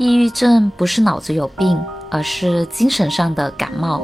抑郁症不是脑子有病，而是精神上的感冒。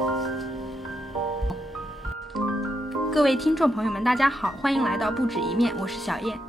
各位听众朋友们，大家好，欢迎来到不止一面，我是小燕，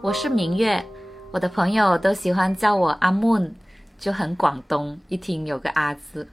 我是明月，我的朋友都喜欢叫我阿 moon，就很广东，一听有个阿字。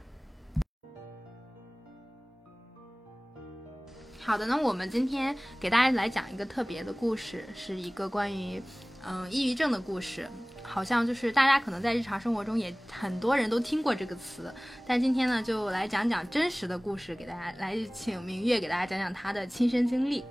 好的，那我们今天给大家来讲一个特别的故事，是一个关于嗯抑郁症的故事。好像就是大家可能在日常生活中也很多人都听过这个词，但今天呢就来讲讲真实的故事，给大家来请明月给大家讲讲她的亲身经历。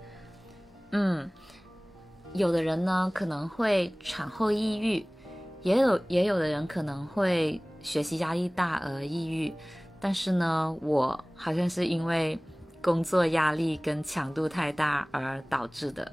嗯，有的人呢可能会产后抑郁，也有也有的人可能会学习压力大而抑郁，但是呢我好像是因为。工作压力跟强度太大而导致的，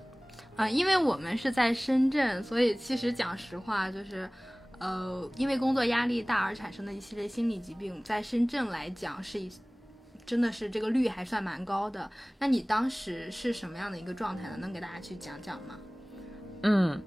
啊，因为我们是在深圳，所以其实讲实话，就是，呃，因为工作压力大而产生的一系列心理疾病，在深圳来讲是，真的是这个率还算蛮高的。那你当时是什么样的一个状态呢？能给大家去讲讲吗？嗯，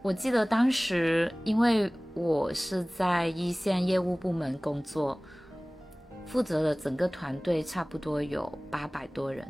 我记得当时因为我是在一线业务部门工作。负责的整个团队差不多有八百多人，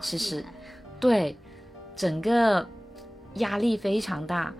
其实，对，整个压力非常大。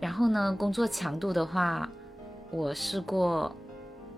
然后呢，工作强度的话，我试过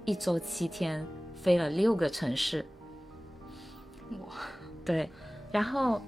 一周七天飞了六个城市。哇，对，然后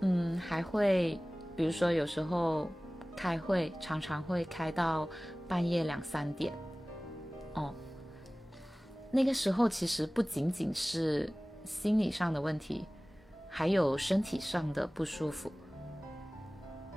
嗯，还会比如说有时候开会，常常会开到半夜两三点，哦。那个时候其实不仅仅是心理上的问题，还有身体上的不舒服。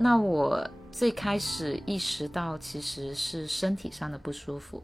那我最开始意识到其实是身体上的不舒服，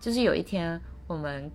就是有一天我们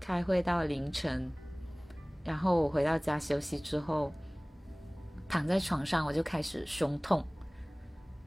开会到凌晨，然后我回到家休息之后，躺在床上我就开始胸痛，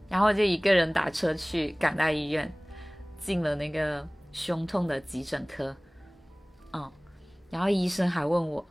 然后就一个人打车去赶到医院，进了那个胸痛的急诊科。嗯，然后医生还问我：“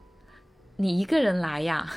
你一个人来呀？”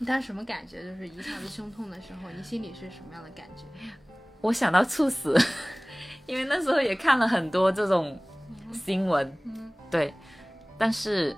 你当时什么感觉？就是一下子胸痛的时候，你心里是什么样的感觉？我想到猝死，因为那时候也看了很多这种新闻。嗯，对。但是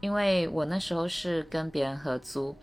因为我那时候是跟别人合租，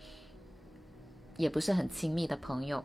也不是很亲密的朋友，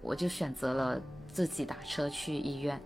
我就选择了自己打车去医院。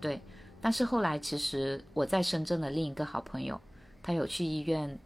对。但是后来，其实我在深圳的另一个好朋友，他有去医院，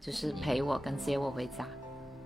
就是陪我跟接我回家。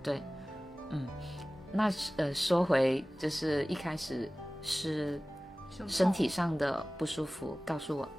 对，嗯，那呃说回就是一开始是身体上的不舒服告诉我，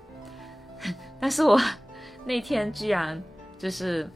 但是我那天居然就是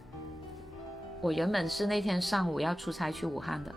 我原本是那天上午要出差去武汉的，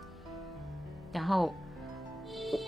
然后我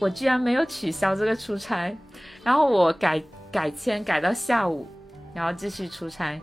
我居然没有取消这个出差，然后我改。改签改到下午，然后继续出差，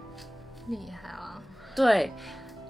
厉害啊！对，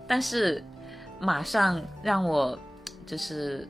但是马上让我就是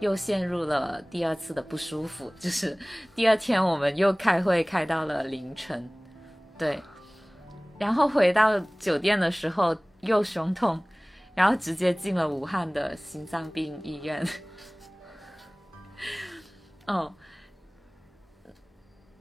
又陷入了第二次的不舒服，就是第二天我们又开会开到了凌晨，对，然后回到酒店的时候又胸痛，然后直接进了武汉的心脏病医院，哦。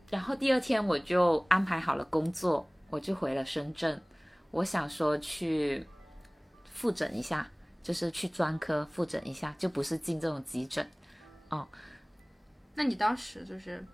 然后第二天我就安排好了工作，我就回了深圳。我想说去复诊一下，就是去专科复诊一下，就不是进这种急诊。哦，那你当时就是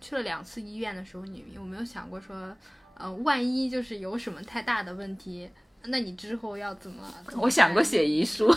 去了两次医院的时候，你有没有想过说，呃，万一就是有什么太大的问题？那你之后要怎么？我想过写遗书。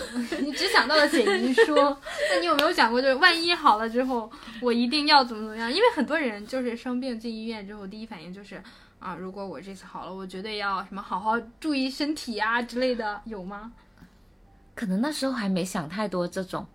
你只想到了写遗书，那你有没有想过，就是万一好了之后，我一定要怎么怎么样？因为很多人就是生病进医院之后，第一反应就是啊，如果我这次好了，我绝对要什么好好注意身体啊之类的，有吗？可能那时候还没想太多这种，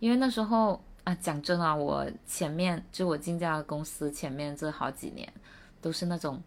因为那时候啊，讲真啊，我前面就我进这家公司前面这好几年，都是那种。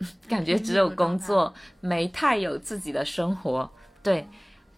感觉只有工作，没太有自己的生活。对，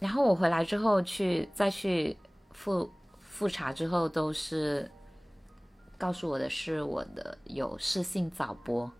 然后我回来之后去再去复复查之后，都是告诉我的是我的有视性早搏。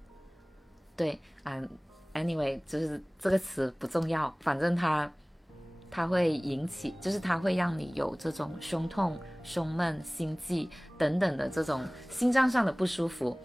对，嗯，anyway，就是这个词不重要，反正他它会引起，就是它会让你有这种胸痛、胸闷、心悸等等的这种心脏上的不舒服。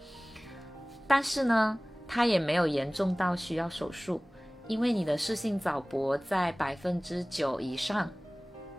但是呢，它也没有严重到需要手术，因为你的室性早搏在百分之九以上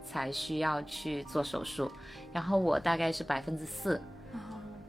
才需要去做手术，然后我大概是百分之四，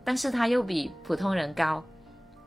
但是它又比普通人高。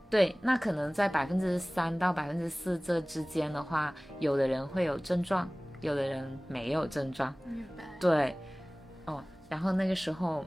对，那可能在百分之三到百分之四这之间的话，有的人会有症状，有的人没有症状。明白。对，哦，然后那个时候，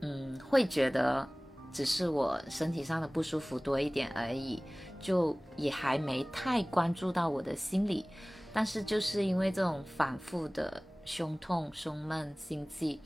嗯，会觉得只是我身体上的不舒服多一点而已，就也还没太关注到我的心理。但是就是因为这种反复的胸痛、胸闷、心悸，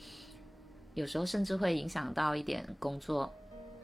有时候甚至会影响到一点工作。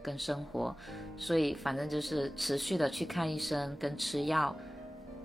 跟生活，所以反正就是持续的去看医生跟吃药，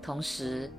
同时，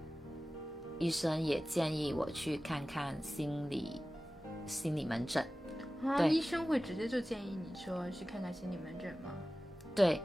医生也建议我去看看心理心理门诊。啊，医生会直接就建议你说去看看心理门诊吗？对，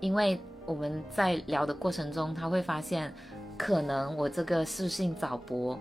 因为我们在聊的过程中，他会发现可能我这个视性早搏，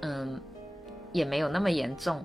嗯，也没有那么严重，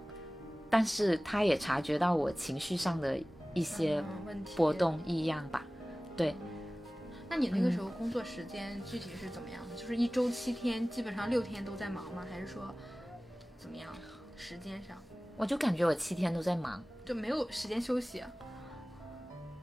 但是他也察觉到我情绪上的。一些波动异样吧，对。那你那个时候工作时间具体是怎么样的？就是一周七天，基本上六天都在忙吗？还是说怎么样？时间上，我就感觉我七天都在忙，就没有时间休息啊。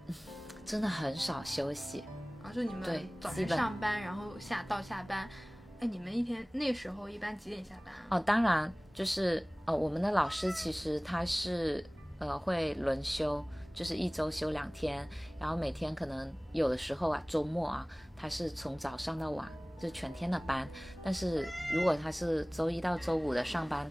真的很少休息啊！就你们早晨上班，然后下到下班，哎，你们一天那时候一般几点下班？哦，当然就是呃，我们的老师其实他是呃会轮休。就是一周休两天，然后每天可能有的时候啊，周末啊，他是从早上到晚，就全天的班。但是如果他是周一到周五的上班，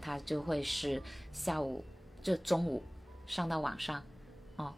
他就会是下午就中午上到晚上，哦。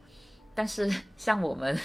但是像我们，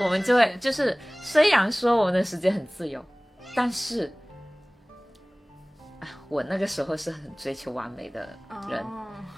我们就会就是虽然说我们的时间很自由，但是啊，我那个时候是很追求完美的人，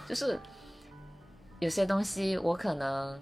就是。有些东西我可能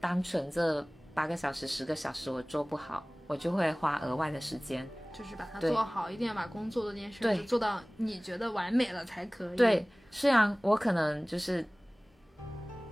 单纯这八个小时、十个小时我做不好，我就会花额外的时间，就是把它做好，一定要把工作这件事做到你觉得完美了才可以。对，虽然我可能就是，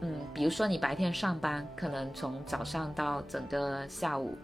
嗯，比如说你白天上班，可能从早上到整个下午，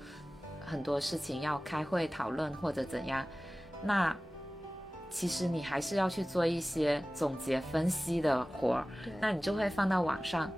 很多事情要开会讨论或者怎样，那。其实你还是要去做一些总结分析的活儿，那你就会放到网上。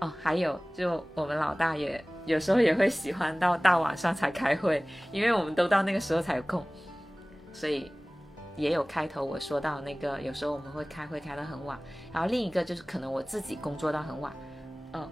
哦，还有就我们老大也有时候也会喜欢到大晚上才开会，因为我们都到那个时候才有空，所以也有开头我说到那个有时候我们会开会开到很晚，然后另一个就是可能我自己工作到很晚，嗯，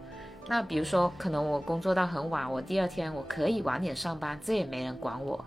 那比如说可能我工作到很晚，我第二天我可以晚点上班，这也没人管我，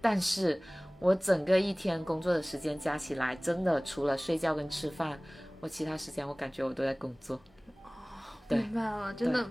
但是。我整个一天工作的时间加起来，真的除了睡觉跟吃饭，我其他时间我感觉我都在工作。哦，明白了，真的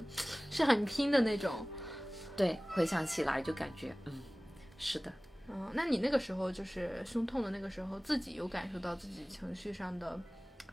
是很拼的那种。对，回想起来就感觉，嗯，是的。嗯，那你那个时候就是胸痛的那个时候，自己有感受到自己情绪上的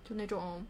就那种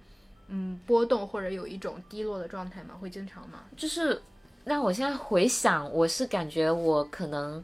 嗯波动或者有一种低落的状态吗？会经常吗？就是让我现在回想，我是感觉我可能。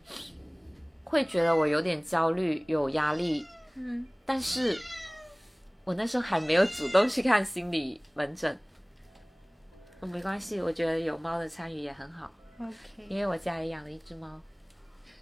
会觉得我有点焦虑，有压力，嗯，但是我那时候还没有主动去看心理门诊。哦，没关系，我觉得有猫的参与也很好。OK，因为我家里养了一只猫。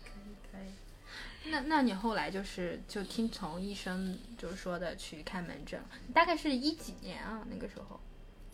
可以可以。那那你后来就是就听从医生就是说的去看门诊，大概是一几年啊？那个时候？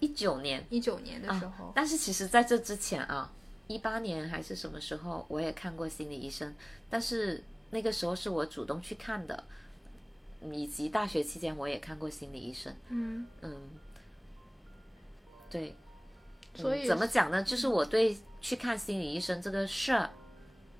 一九年。一九年的时候。但是其实在这之前啊。一八年还是什么时候，我也看过心理医生，但是那个时候是我主动去看的，以及大学期间我也看过心理医生。嗯嗯，对，所以怎么讲呢？就是我对去看心理医生这个事儿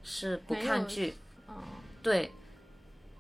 是不抗拒，对，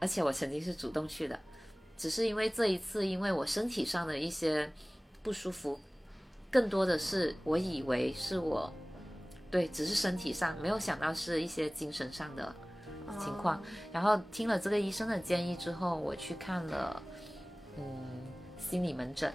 而且我曾经是主动去的，只是因为这一次，因为我身体上的一些不舒服，更多的是我以为是我。对，只是身体上没有想到是一些精神上的情况，然后听了这个医生的建议之后，我去看了，嗯，心理门诊。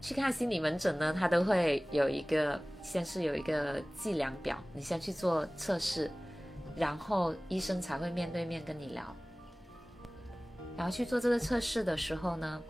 去看心理门诊呢，他都会有一个，先是有一个计量表，你先去做测试，然后医生才会面对面跟你聊。然后去做这个测试的时候呢，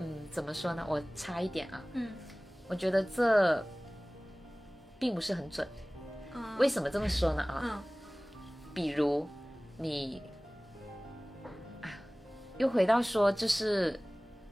嗯，怎么说呢？我差一点啊，嗯。我觉得这并不是很准。嗯为什么这么说呢？啊，嗯比如你啊，又回到说，就是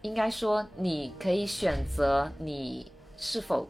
应该说你可以选择你是否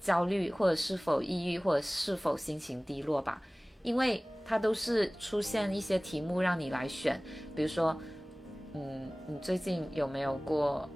焦虑，或者是否抑郁，或者是否心情低落吧，因为它都是出现一些题目让你来选，比如说，嗯，你最近有没有过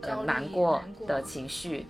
难过难过的情绪？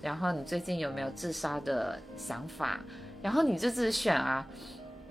然后你最近有没有自杀的想法？然后你就自己选啊。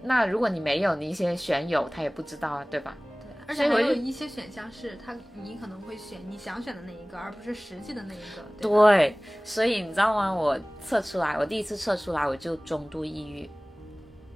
那如果你没有，你一些选有，他也不知道啊，对吧？对，而且还有一些选项是他，你可能会选你想选的那一个，而不是实际的那一个。对，对，所以你知道吗？我测出来，我第一次测出来我就中度抑郁，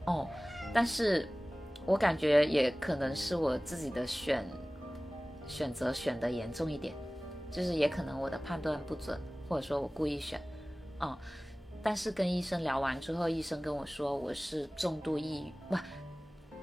哦，但是我感觉也可能是我自己的选选择选的严重一点，就是也可能我的判断不准，或者说我故意选，哦，但是跟医生聊完之后，医生跟我说我是重度抑郁，不，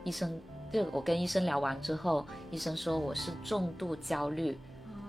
医生就我跟医生聊完之后，医生说我是重度焦虑，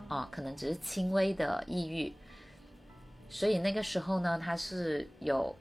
啊、可能只是轻微的抑郁，所以那个时候呢，他是有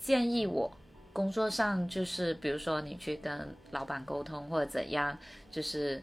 建议我工作上就是，比如说你去跟老板沟通或者怎样，就是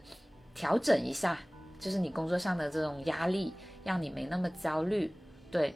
调整一下，就是你工作上的这种压力，让你没那么焦虑。对，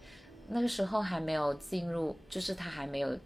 那个时候还没有进入，就是他还没有，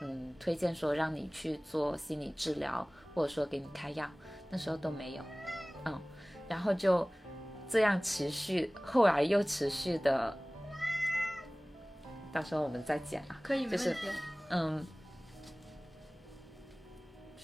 嗯，推荐说让你去做心理治疗，或者说给你开药，那时候都没有，嗯，然后就这样持续，后来又持续的，到时候我们再讲啊，可以没就是。嗯，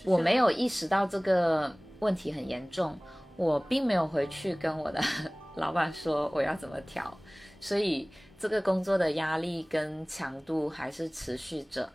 我没有意识到这个问题很严重，我并没有回去跟我的 老板说我要怎么调，所以这个工作的压力跟强度还是持续着，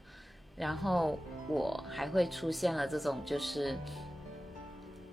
然后我还会出现了这种就是，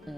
嗯，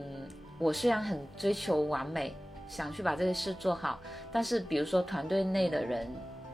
我虽然很追求完美，想去把这个事做好，但是比如说团队内的人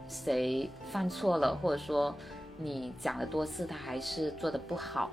谁犯错了，或者说你讲了多次他还是做的不好，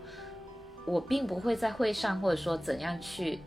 我并不会在会上或者说怎样去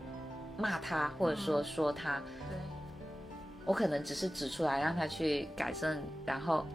骂他，或者说说他，对，我可能只是指出来让他去改正，然后，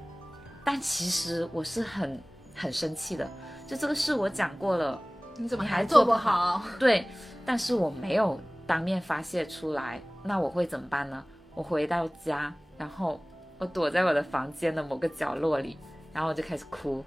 但其实我是很很生气的，就这个事我讲过了，你怎么还做不好好？对，但是我没有当面发泄出来，那我会怎么办呢？我回到家，然后我躲在我的房间的某个角落里，然后我就开始哭。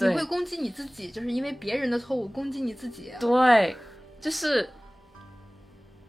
你会攻击你自己，就是因为别人的错误攻击你自己。对，就是，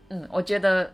嗯，我觉得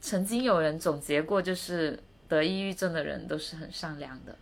曾经有人总结过，就是得抑郁症的人都是很善良的，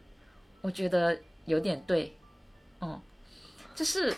我觉得有点对，嗯，就是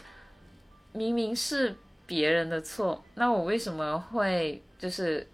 明明是别人的错，那我为什么会就是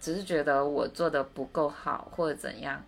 只是觉得我做的不够好或者怎样，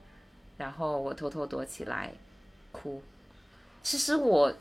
然后我偷偷躲起来哭？其实我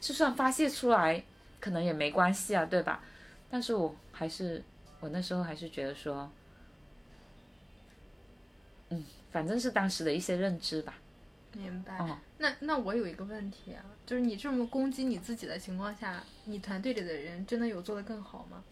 就算发泄出来，可能也没关系啊，对吧？但是我还是，我那时候还是觉得说，嗯，反正是当时的一些认知吧。明白。哦，那那我有一个问题啊，就是你这么攻击你自己的情况下，你团队里的人真的有做得更好吗？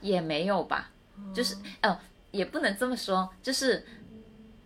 也没有吧，就是哦，也不能这么说，就是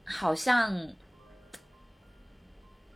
好像，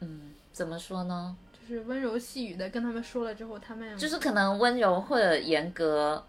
嗯，怎么说呢？就是温柔细语的跟他们说了之后，他们就是可能温柔或者严格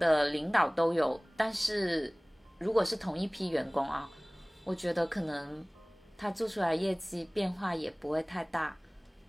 的领导都有，但是如果是同一批员工啊，我觉得可能他做出来业绩变化也不会太大。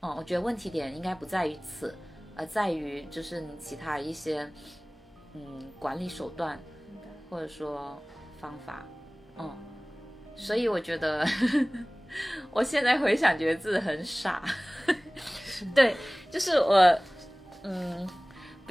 嗯，我觉得问题点应该不在于此，而在于就是你其他一些嗯管理手段或者说方法。嗯，所以我觉得 我现在回想觉得自己很傻。对，就是我，嗯，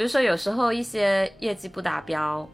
比如说有时候一些业绩不达标，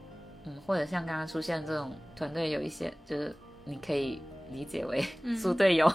嗯，或者像刚刚出现这种团队有一些，就是你可以理解为猪队友，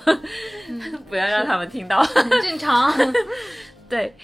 不要让他们听到。很正常。对，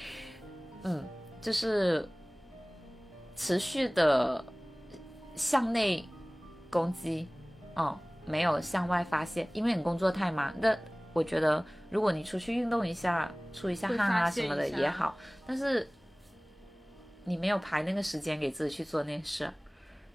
嗯，就是持续的向内攻击，哦，没有向外发泄，因为你工作太忙。那我觉得，如果你出去运动一下，出一下汗啊什么的也好，但是你没有排那个时间给自己去做那事，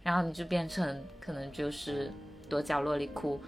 然后你就变成可能就是躲角落里哭，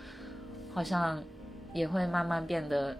好像也会慢慢变得，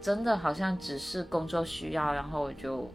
真的好像只是工作需要，然后我就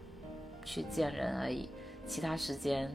去见人而已，其他时间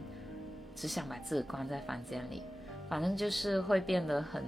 只想把自己关在房间里，反正就是会变得很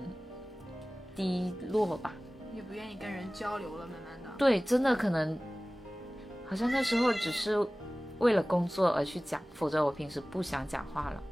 低落吧。也不愿意跟人交流了，慢慢的。对，真的可能，好像那时候只是为了工作而去讲，否则我平时不想讲话了。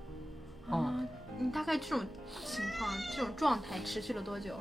哦，你大概这种情况、这种状态持续了多久？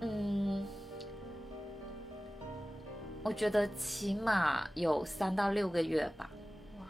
嗯，我觉得起码有三到六个月吧。哇，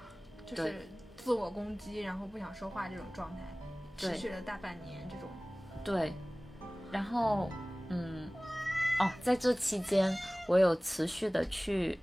就是自我攻击，然后不想说话这种状态，持续了大半年这种。对，然后。嗯，哦，在这期间，我有持续的去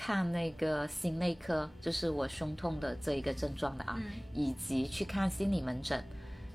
看那个心内科，就是我胸痛的这一个症状的啊，以及去看心理门诊，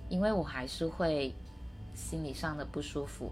因为我还是会心理上的不舒服。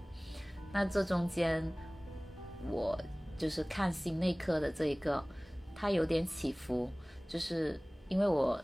那这中间，我就是看心内科的这一个，它有点起伏，就是因为我。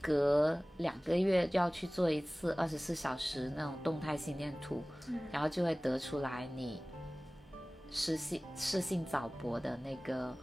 隔两个月就要去做一次二十四小时那种动态心电图，然后就会得出来你失性失性早搏的那个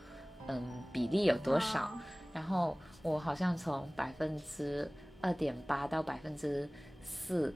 嗯比例有多少。然后我好像从百分之二点八到百分之四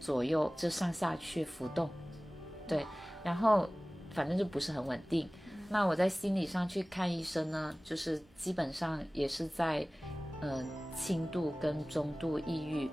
左右就上下去浮动，对，然后反正就不是很稳定。那我在心理上去看医生呢，就是基本上也是在。嗯，轻度跟中度抑郁，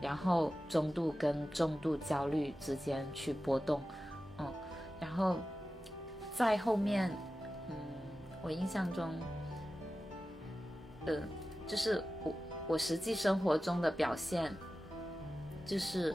然后中度跟重度焦虑之间去波动，嗯，然后在后面，嗯，我印象中，嗯，就是我我实际生活中的表现，就是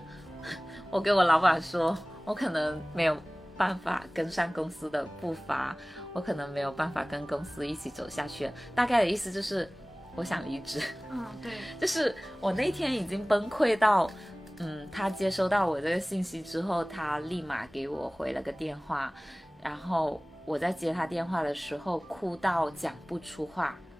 我给我老板说，我可能没有办法跟上公司的步伐，我可能没有办法跟公司一起走下去，大概的意思就是。我想离职，嗯，对，就是我那天已经崩溃到，嗯，他接收到我这个信息之后，他立马给我回了个电话，然后我在接他电话的时候哭到讲不出话，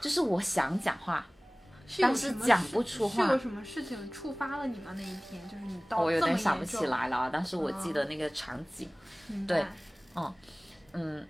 就是我想讲话，但是讲不出话。是有什么事情触发了你吗？那一天就是你到我有点想不起来了，但是我记得那个场景，对，嗯嗯，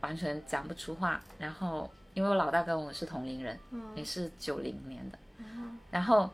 完全讲不出话，然后。因为我老大跟我是同龄人，也是九零年的，然后，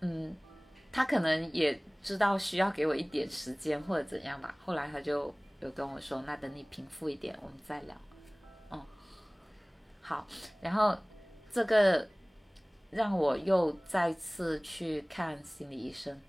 嗯，他可能也知道需要给我一点时间或者怎样吧。后来他就有跟我说：“那等你平复一点，我们再聊。”哦，好。然后这个让我又再次去看心理医生，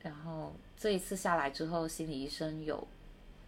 然后这一次下来之后，心理医生有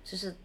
就是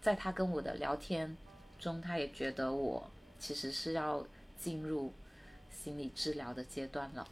在他跟我的聊天。中，他也觉得我其实是要进入心理治疗的阶段了，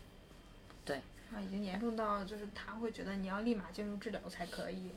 啊，已经严重到就是他会觉得你要立马进入治疗才可以。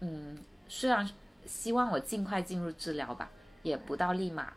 嗯，虽然希望我尽快进入治疗吧，也不到立马。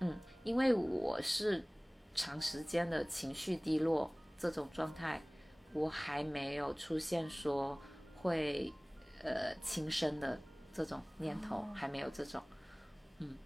嗯，因为我是长时间的情绪低落这种状态，我还没有出现说会呃轻生的这种念头，还没有这种。嗯，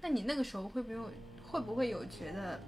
那你那个时候会不会会不会有觉得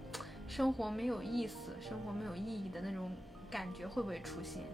生活没有意思、生活没有意义的那种感觉？会不会出现？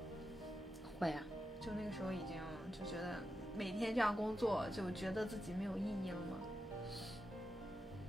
会啊，就那个时候已经就觉得每天这样工作，就觉得自己没有意义了吗？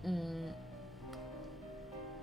嗯，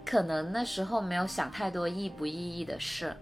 可能那时候没有想太多意不意义的事，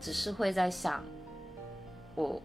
只是会在想，我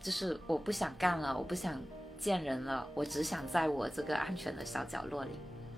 就是我不想干了，我不想。见人了，我只想在我这个安全的小角落里，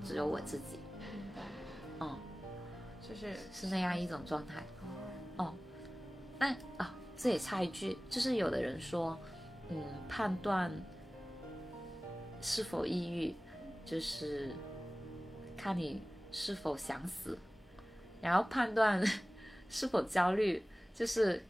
只有我自己。嗯，就是是那样一种状态。哦，那啊，这也插一句，就是有的人说，嗯，判断是否抑郁，就是看你是否想死；然后判断 是否焦虑，就是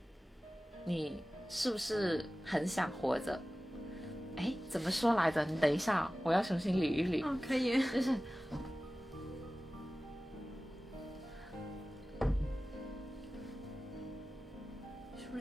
你是不是很想活着。哎，怎么说来着？你等一下，我要重新捋一捋。哦，可以。就是，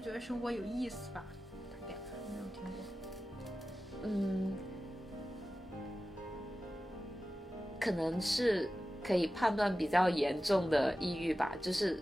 觉得生活有意思吧？大概没有听过。嗯，可能是可以判断比较严重的抑郁吧，就是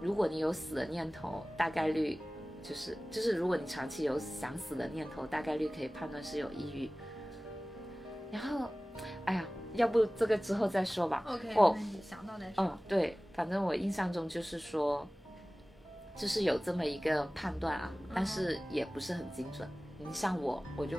如果你有死的念头，大概率就是就是如果你长期有想死的念头，大概率可以判断是有抑郁。然后，哎呀，要不这个之后再说吧。OK，想到再说。嗯，对，反正我印象中就是说，就是有这么一个判断啊，但是也不是很精准。你像我，我就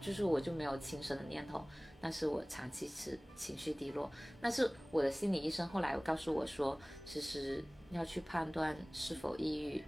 就是我就没有轻生的念头，但是我长期是情绪低落。但是我的心理医生后来有告诉我说，其实要去判断是否抑郁，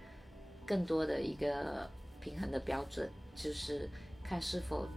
更多的一个平衡的标准就是看是否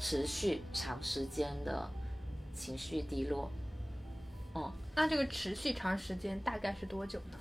持续长时间的情绪低落。嗯，那这个持续长时间大概是多久呢？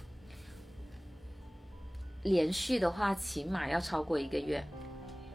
连续的话，起码要超过一个月。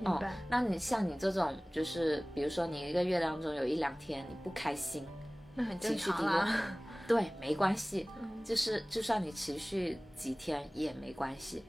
哦那你像你这种，就是比如说你一个月当中有一两天你不开心，那很正常啊。对，没关系，就是就算你持续几天也没关系。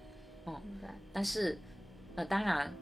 明白。但是，呃，当然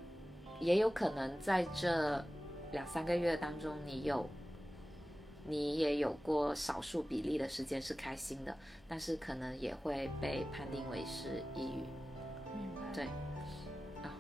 也有可能在这两三个月当中，你有你也有过少数比例的时间是开心的，但是可能也会被判定为是抑郁。对，啊，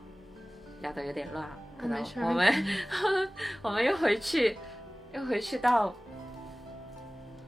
聊得有点乱，可能我们 我们又回去，又回去到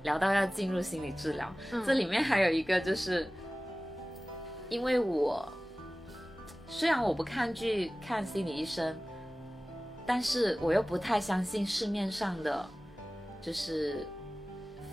聊到要进入心理治疗，嗯。这里面还有一个就是，因为我虽然我不抗拒看心理医生，但是我又不太相信市面上的，就是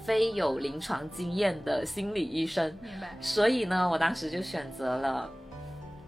非有临床经验的心理医生，明白。所以呢，我当时就选择了，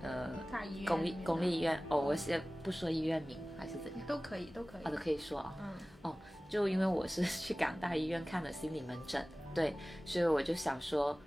呃，大医院公立公立医院。哦，我先不说医院名还是怎样，都可以，都可以啊，。都可以说啊。嗯哦，就因为我是 去港大医院看的心理门诊，对，所以我就想说，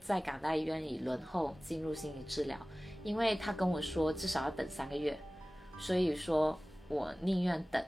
在港大医院里轮候进入心理治疗，因为他跟我说至少要等三个月，所以说我宁愿等，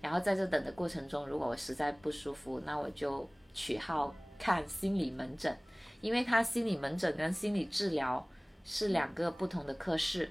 然后在这等的过程中，如果我实在不舒服，那我就取号看心理门诊，因为他心理门诊跟心理治疗是两个不同的科室，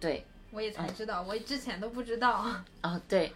对，我也才知道，我之前都不知道。哦，对，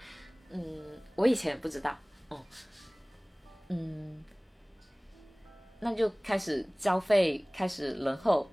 嗯，我以前也不知道，嗯，嗯，那就开始交费，开始轮候。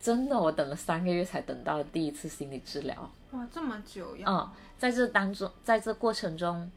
真的，我等了三个月才等到第一次心理治疗。哇，这么久呀！嗯，在这当中，在这过程中，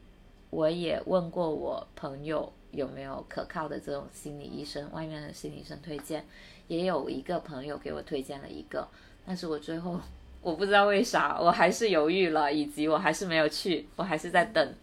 我也问过我朋友有没有可靠的这种心理医生，外面的心理医生推荐，也有一个朋友给我推荐了一个，但是我最后 我不知道为啥，我还是犹豫了，以及我还是没有去，我还是在等。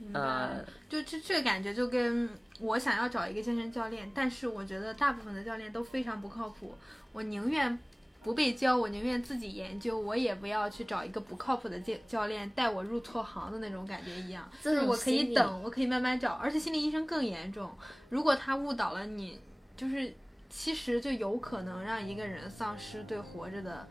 嗯呃，就这这感觉就跟我想要找一个健身教练，但是我觉得大部分的教练都非常不靠谱，我宁愿不被教，我宁愿自己研究，我也不要去找一个不靠谱的教教练带我入错行的那种感觉一样。就是我可以等，我可以慢慢找，而且心理医生更严重，如果他误导了你，就是其实就有可能让一个人丧失对活着的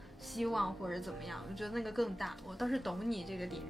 希望或者怎么样，我觉得那个更大。我倒是懂你这个点。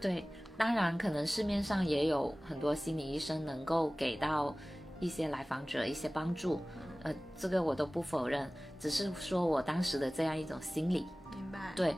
对，当然可能市面上也有很多心理医生能够给到一些来访者一些帮助，呃，这个我都不否认，只是说我当时的这样一种心理。明白？对，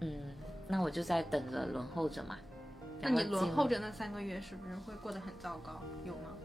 嗯，那我就在等着轮候着嘛。那你轮候着那三个月是不是会过得很糟糕？有吗？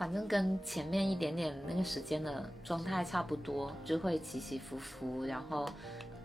反正跟前面一点点那个时间的状态差不多，就会起起伏伏，然后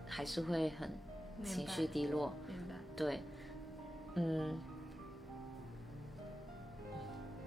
还是会很情绪低落。明白。对，嗯，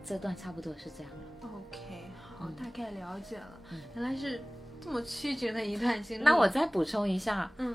这段差不多是这样了。OK，好，嗯大概了解了。原来是这么曲折的一段经历。那我再补充一下，嗯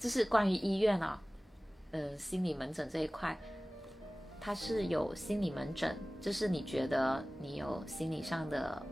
就是关于医院啊，嗯、心理门诊这一块，它是有心理门诊，就是你觉得你有心理上的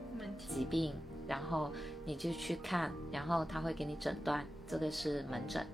疾病，然后你就去看，然后他会给你诊断，这个是门诊。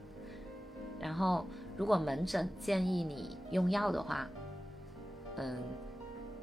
然后如果门诊建议你用药的话，嗯，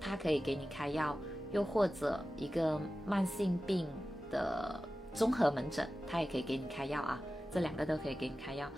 他可以给你开药，又或者一个慢性病的综合门诊，他也可以给你开药啊，这两个都可以给你开药。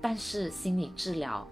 但是心理治疗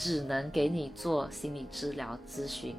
只能给你做心理治疗咨询，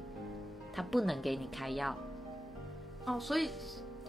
他不能给你开药。哦，所以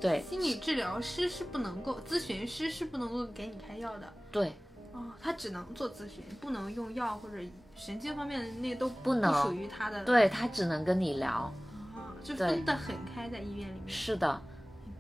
对心理治疗师是不能够，咨询师是不能够给你开药的。对，哦，他只能做咨询，不能用药或者神经方面的那都不能属于他的。对他只能跟你聊。啊，就分得很开，在医院里面。是的，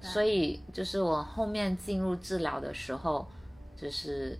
所以就是我后面进入治疗的时候，就是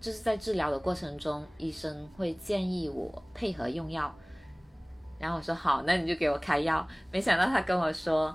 就是在治疗的过程中，医生会建议我配合用药，然后我说好，那你就给我开药。没想到他跟我说，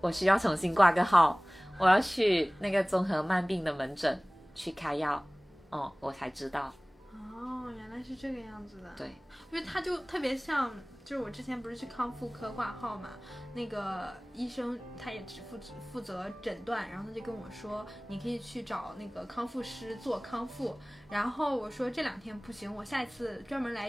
我需要重新挂个号，我要去那个综合慢病的门诊去开药。哦，我才知道。哦，原来是这个样子的。对，因为他就特别像。就是我之前不是去康复科挂号嘛，那个医生他也只负负责诊断，然后他就跟我说，你可以去找那个康复师做康复。然后我说这两天不行，我下一次专门来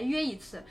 约一次。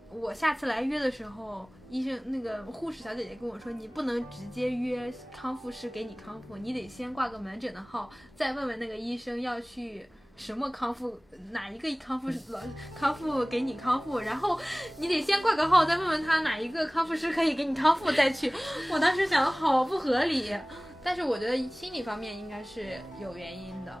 我下次来约的时候，医生那个护士小姐姐跟我说，你不能直接约康复师给你康复，你得先挂个门诊的号，再问问那个医生要去。什么康复？哪一个康复老康复给你康复？然后你得先挂个号，再问问他哪一个康复师可以给你康复再去。我当时想的好不合理，但是我觉得心理方面应该是有原因的，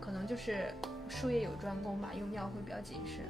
可能就是术业有专攻吧，用药会比较谨慎。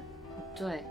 对，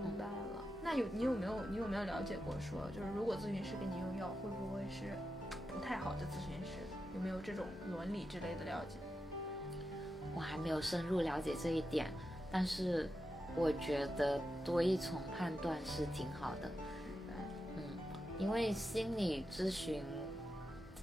明白了。那有你有没有你有没有了解过说，就是如果咨询师给你用药，会不会是不太好的咨询师？有没有这种伦理之类的了解？我还没有深入了解这一点，但是我觉得多一重判断是挺好的。嗯，因为心理咨询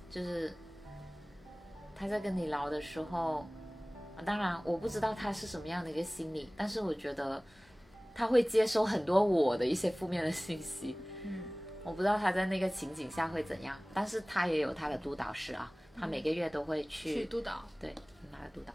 就是他在跟你聊的时候，当然我不知道他是什么样的一个心理，但是我觉得他会接收很多我的一些负面的信息。嗯，我不知道他在那个情景下会怎样，但是他也有他的督导师啊，他每个月都会去去督导，对，他的督导。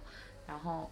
然后，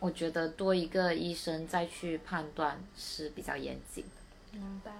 我觉得多一个医生再去判断是比较严谨的。明白。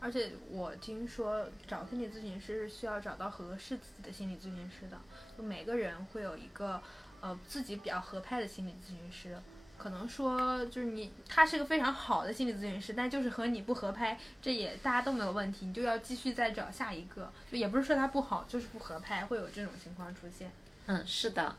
而且我听说找心理咨询师是需要找到合适自己的心理咨询师的。就每个人会有一个呃自己比较合拍的心理咨询师。可能说就是你他是个非常好的心理咨询师，但就是和你不合拍，这也大家都没有问题，你就要继续再找下一个。就也不是说他不好，就是不合拍，会有这种情况出现。嗯，是的。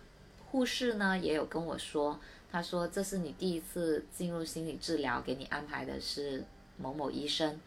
护士呢也有跟我说，他说这是你第一次进入心理治疗，给你安排的是某某医生。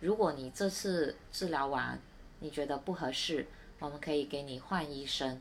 如果你这次治疗完你觉得不合适，我们可以给你换医生。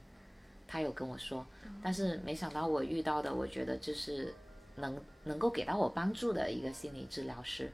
他有跟我说，但是没想到我遇到的，我觉得就是能能够给到我帮助的一个心理治疗师。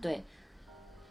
对，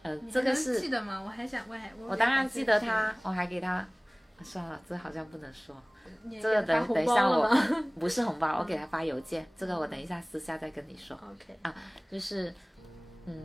嗯，这个是记得吗？我还想，我还我当然记得他，我还给他，算了，这好像不能说。这个等等一下，我 不是红包，我给他发邮件。这个我等一下私下再跟你说。OK 啊，就是，嗯，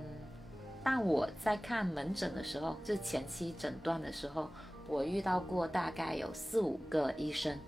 但我在看门诊的时候，就前期诊断的时候，我遇到过大概有四五个医生，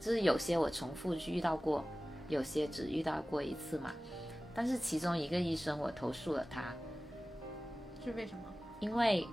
就是有些我重复遇到过，有些只遇到过一次嘛。但是其中一个医生我投诉了他，是为什么？因为。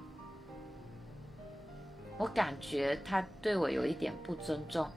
我感觉他对我有一点不尊重，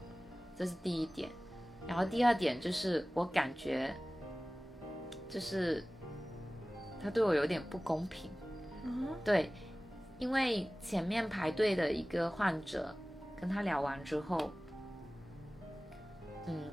这是第一点。然后第二点就是我感觉，就是他对我有点不公平。嗯，对，因为前面排队的一个患者跟他聊完之后，嗯，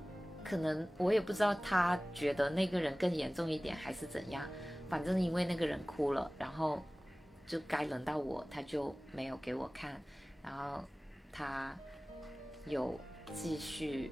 可能我也不知道他觉得那个人更严重一点还是怎样。反正因为那个人哭了，然后就该轮到我，他就没有给我看。然后他有继续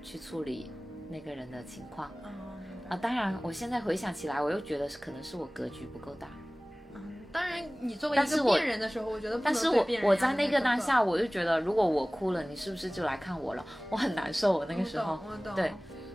去处理那个人的情况啊，当然，我现在回想起来，我又觉得是可能是我格局不够大。嗯，当然，你作为一个病人的时候，我觉得，但是我我在那个当下，我就觉得，如果我哭了，你是不是就来看我了？我很难受，我那个时候，对。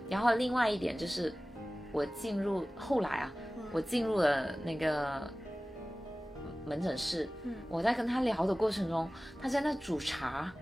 然后另外一点就是，我进入后来啊，我进入了那个。门诊室，我在跟他聊的过程中，他在那煮茶，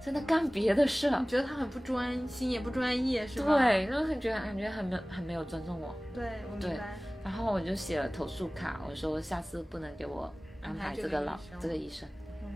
在那干别的事。你觉得他很不专心，也不专业，是吧？对，然后很觉得感觉很没很没有尊重我。对，我明白。然后我就写了投诉卡，我说下次不能给我安排这个老这个医生。嗯，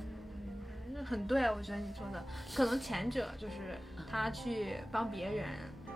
那很对啊，我觉得你说的，可能前者就是他去帮别人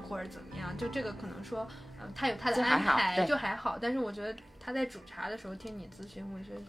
或者怎么样，就这个可能说，呃，他有他的安排就还好。但是我觉得他在煮茶的时候听你咨询，我觉得。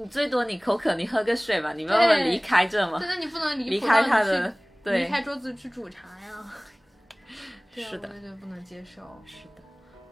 你最多你口渴，你喝个水吧，你慢慢离开这嘛。对，那你不能离开他的，对，离开桌子去煮茶呀。是的，就不能接受。是的，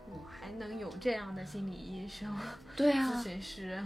我还能有这样的心理医生，对啊，咨询师。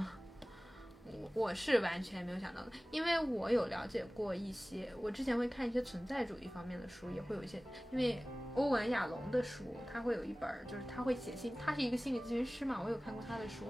我我是完全没有想到的，因为我有了解过一些，我之前会看一些存在主义方面的书，也会有一些，因为欧文亚龙的书，他会有一本儿，就是他会写信，他是一个心理咨询师嘛，我有看过他的书，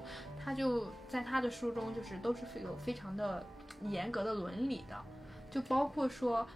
他就在他的书中就是都是有非常的严格的伦理的，就包括说。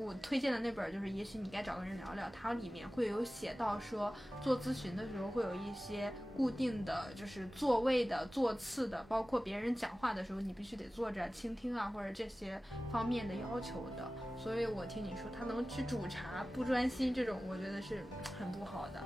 我推荐的那本就是，也许你该找个人聊聊。它里面会有写到说，做咨询的时候会有一些固定的就是座位的座次的，包括别人讲话的时候，你必须得坐着倾听啊，或者这些方面的要求的。所以我听你说他能去煮茶不专心，这种我觉得是很不好的。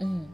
嗯，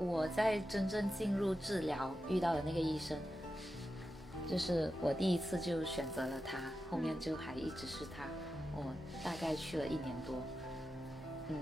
我在真正进入治疗遇到的那个医生。就是我第一次就选择了他，后面就还一直是他。我大概去了一年多，嗯，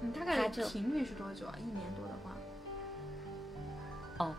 你大概频率是多久啊？一年多的话？哦，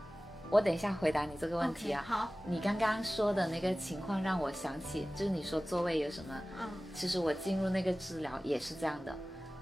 我等一下回答你这个问题啊。好。你刚刚说的那个情况让我想起，就是你说座位有什么？嗯。其实我进入那个治疗也是这样的，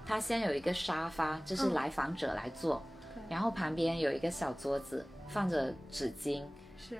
他先有一个沙发，就是来访者来坐，然后旁边有一个小桌子，放着纸巾。是。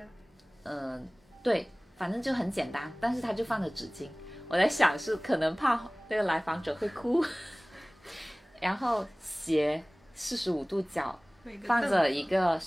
嗯，对，反正就很简单，但是他就放着纸巾。我在想是可能怕那个来访者会哭，然后斜四十五度角放着一个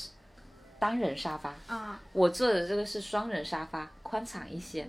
单人沙发。啊，我坐的这个是双人沙发，宽敞一些。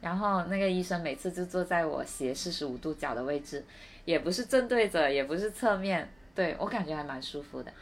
然后那个医生每次就坐在我斜四十五度角的位置，也不是正对着，也不是侧面，对我感觉还蛮舒服的。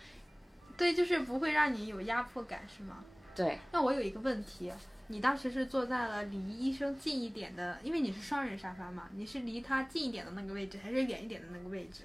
对，就是不会让你有压迫感，是吗？对，那我有一个问题，你当时是坐在了离医生近一点的，因为你是双人沙发嘛，你是离他近一点的那个位置，还是远一点的那个位置？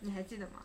你还记得吗？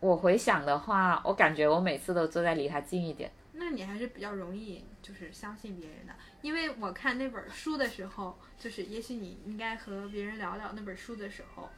我回想的话，我感觉我每次都坐在离他近一点。那你还是比较容易就是相信别人的，因为我看那本书的时候，就是也许你应该和别人聊聊那本书的时候。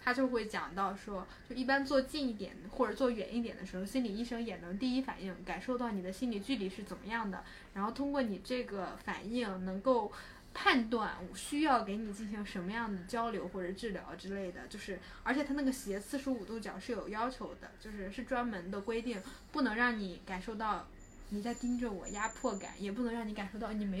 他就会讲到说，就一般坐近一点或者坐远一点的时候，心理医生也能第一反应感受到你的心理距离是怎么样的，然后通过你这个反应能够判断需要给你进行什么样的交流或者治疗之类的。就是，而且他那个斜四十五度角是有要求的，就是是专门的规定，不能让你感受到你在盯着我压迫感，也不能让你感受到你没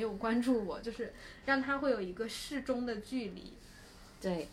有关注我，就是让他会有一个适中的距离。对。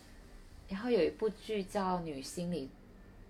然后有一部剧叫《女心理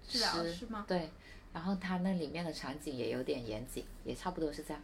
治疗师》吗？对，然后它那里面的场景也有点严谨，也差不多是这样。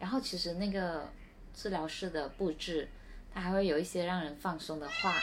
然后其实那个治疗室的布置，它还会有一些让人放松的话。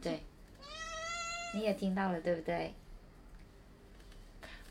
对，你也听到了，对不对？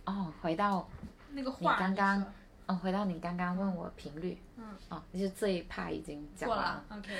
哦，回到那个你刚刚，哦，回到你刚刚问我频率，嗯，哦，就是这一趴已经讲完了。OK。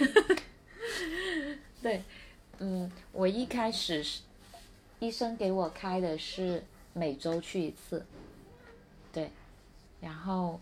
对。嗯，我一开始是医生给我开的是每周去一次，对，然后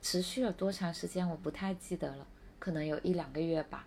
持续了多长时间我不太记得了，可能有一两个月吧。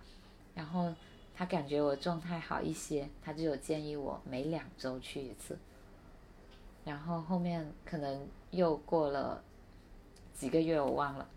然后他感觉我状态好一些，他就有建议我每两周去一次。然后后面可能又过了几个月我忘了，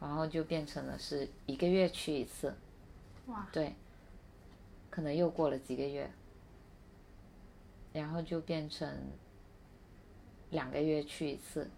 然后就变成了是一个月去一次。哇，对。可能又过了几个月，然后就变成两个月去一次，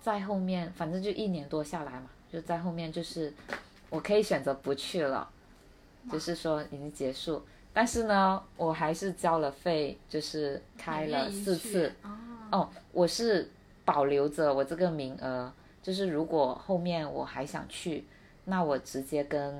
在后面反正就一年多下来嘛，就在后面就是我可以选择不去了，就是说已经结束，但是呢，我还是交了费，就是开了四次。哦，我是保留着我这个名额，就是如果后面我还想去，那我直接跟。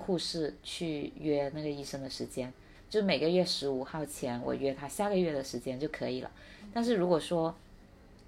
护士去约那个医生的时间，就每个月十五号前我约他下个月的时间就可以了。但是如果说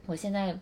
我现在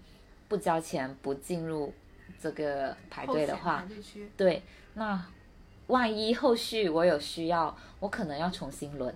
不交钱不进入这个排队的话，对，那万一后续我有需要，我可能要重新轮。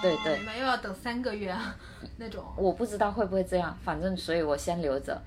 对对，你们又要等三个月啊，那种。我不知道会不会这样，反正所以我先留着。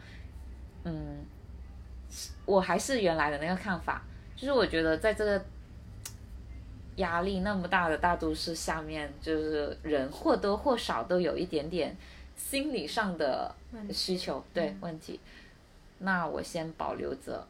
嗯，我还是原来的那个看法，就是我觉得在这个。压力那么大的大都市下面，就是人或多或少都有一点点心理上的需求，对问题。那我先保留着，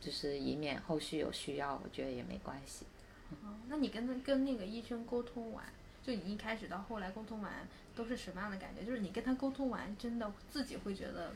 就是以免后续有需要，我觉得也没关系。哦，那你跟跟那个医生沟通完，就你一开始到后来沟通完都是什么样的感觉？就是你跟他沟通完，真的自己会觉得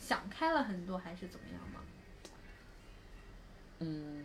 想开了很多，还是怎么样吗？嗯，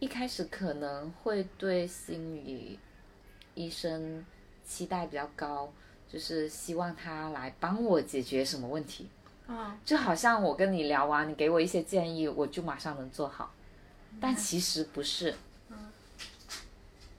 一开始可能会对心理医生期待比较高，就是希望他来帮我解决什么问题。嗯，就好像我跟你聊完，你给我一些建议，我就马上能做好，但其实不是。嗯，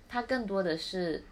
他更多的是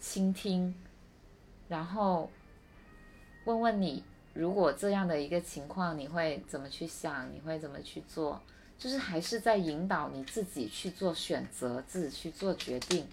倾听，然后问问你，如果这样的一个情况，你会怎么去想？你会怎么去做？就是还是在引导你自己去做选择，自己去做决定。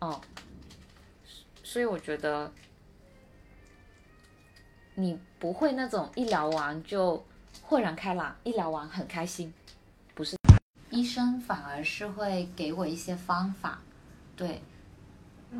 哦，所以我觉得你不会那种一聊完就豁然开朗，一聊完很开心，不是。医生反而是会给我一些方法，对，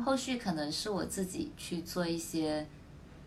后续可能是我自己去做一些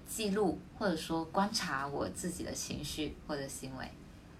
记录，或者说观察我自己的情绪或者行为，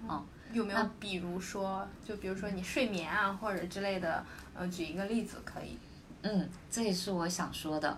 哦。有没有比如说，就比如说你睡眠啊，或者之类的，呃，举一个例子可以。嗯，这也是我想说的，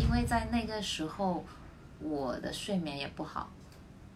因为在那个时候，我的睡眠也不好，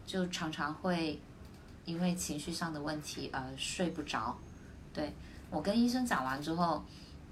就常常会因为情绪上的问题而睡不着。对我跟医生讲完之后，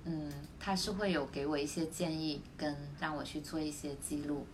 嗯，他是会有给我一些建议，跟让我去做一些记录。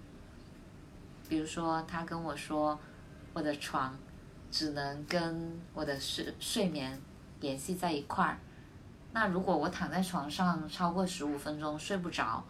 比如说，他跟我说我的床。只能跟我的睡睡眠联系在一块儿。那如果我躺在床上超过十五分钟睡不着，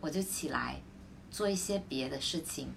我就起来做一些别的事情，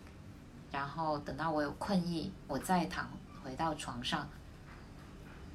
然后等到我有困意，我再躺回到床上。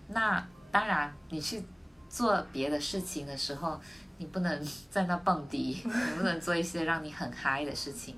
那当然，你去做别的事情的时候，你不能在那蹦迪，你不能做一些让你很嗨的事情。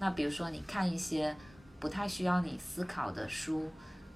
那比如说，你看一些不太需要你思考的书。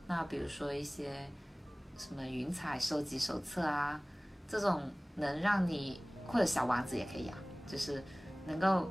那比如说一些什么云彩收集手册啊，这种能让你或者小王子也可以啊，就是能够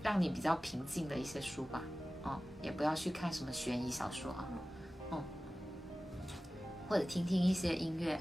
让你比较平静的一些书吧，哦，也不要去看什么悬疑小说啊，嗯，或者听听一些音乐，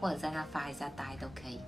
或者在那发一下呆都可以，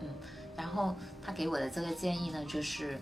嗯，然后他给我的这个建议呢，就是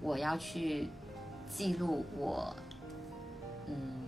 我要去记录我，嗯。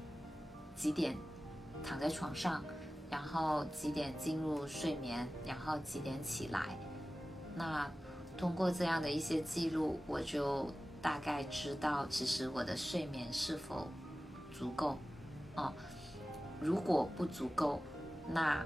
几点躺在床上，然后几点进入睡眠，然后几点起来。那通过这样的一些记录，我就大概知道其实我的睡眠是否足够。哦，如果不足够，那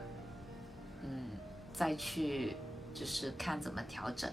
嗯再去就是看怎么调整。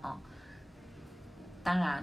哦，当然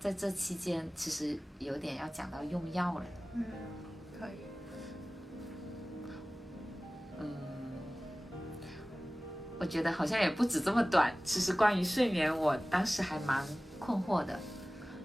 在这期间其实有点要讲到用药了。嗯。我觉得好像也不止这么短。其实关于睡眠，我当时还蛮困惑的。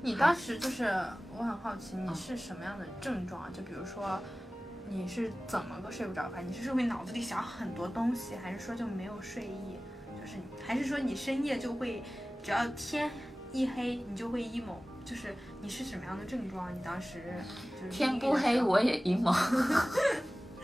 你当时就是，我很好奇，你是什么样的症状啊？就比如说，你是怎么个睡不着法？你是会脑子里想很多东西，还是说就没有睡意？就是，还是说你深夜就会，只要天一黑，你就会 emo？就是你是什么样的症状？你当时天不黑我也 emo。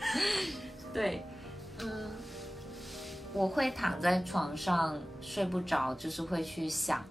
对，嗯，我会躺在床上睡不着，就是会去想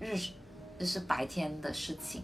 日，就是白天的事情，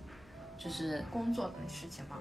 就是工作的事情吗？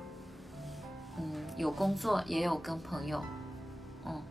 嗯，有工作，也有跟朋友，嗯，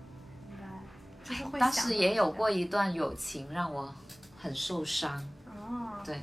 就是会当时也有过一段友情让我很受伤。哦，对。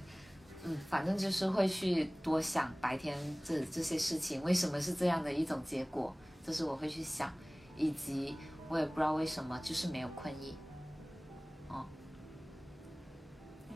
嗯，反正就是会去多想白天这这些事情，为什么是这样的一种结果，就是我会去想，以及我也不知道为什么就是没有困意。哦，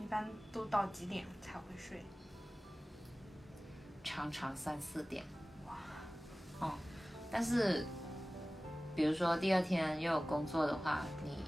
一般都到几点才会睡？常常三四点。哇。哦，但是，比如说第二天又有工作的话，你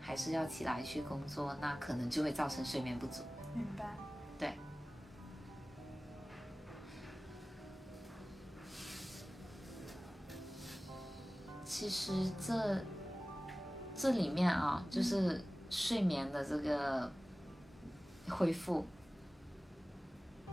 还是要起来去工作，那可能就会造成睡眠不足。明白。对，其实这这里面啊，就是睡眠的这个恢复，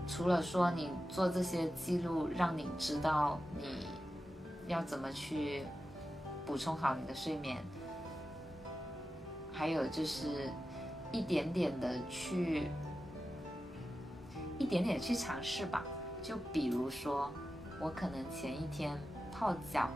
除了说你做这些记录，让你知道你要怎么去补充好你的睡眠，还有就是一点点的去，一点点去尝试吧。就比如说，我可能前一天泡脚，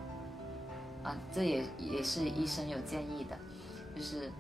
啊，这也也是医生有建议的，就是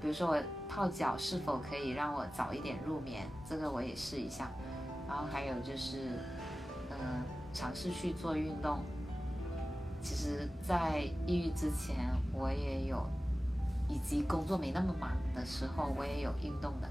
比如说我泡脚是否可以让我早一点入眠，这个我也试一下。然后还有就是，嗯，尝试去做运动。其实，在抑郁之前，我也有，以及工作没那么忙的时候，我也有运动的，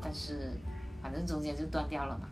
但是反正中间就断掉了嘛。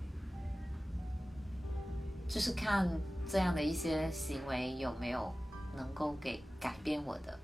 就是看这样的一些行为有没有能够给改变我的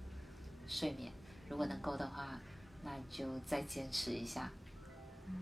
睡眠，如果能够的话，那就再坚持一下。嗯，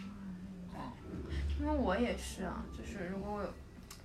因为我也是啊，就是如果我有。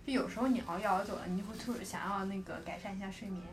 就有时候你熬夜熬久了，你会突然想要那个改善一下睡眠，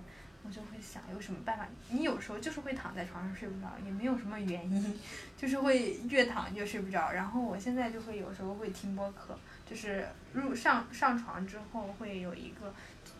我就会想有什么办法。你有时候就是会躺在床上睡不着，也没有什么原因，就是会越躺越睡不着。然后我现在就会有时候会听播客，就是入上上床之后会有一个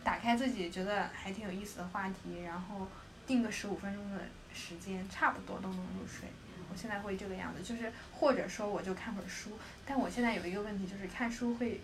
打开自己觉得还挺有意思的话题，然后定个十五分钟的时间，差不多都能入睡。我现在会这个样子，就是或者说我就看会儿书。但我现在有一个问题，就是看书会。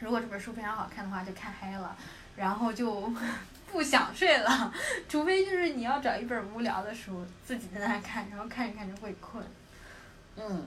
如果这本书非常好看的话，就看嗨了，然后就 不想睡了。除非就是你要找一本无聊的书，自己在那看，然后看着看着会困。嗯，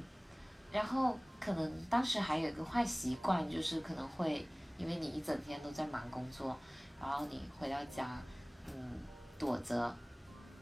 然后可能当时还有一个坏习惯，就是可能会因为你一整天都在忙工作，然后你回到家，嗯，躲着，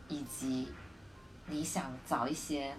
以及你想找一些。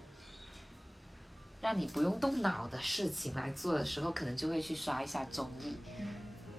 让你不用动脑的事情来做的时候，可能就会去刷一下综艺，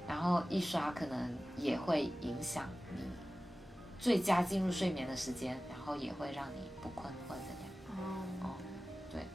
然后一刷可能也会影响你最佳进入睡眠的时间，然后也会让你不困或者怎样。哦，对。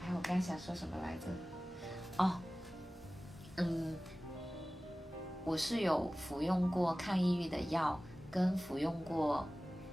还有我刚想说什么来着？哦，嗯，我是有服用过抗抑郁的药，跟服用过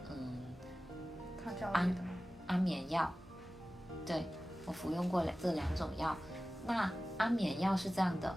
嗯安安眠药，对。我服用过两这两种药，那安眠药是这样的，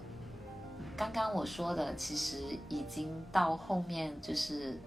刚刚我说的其实已经到后面就是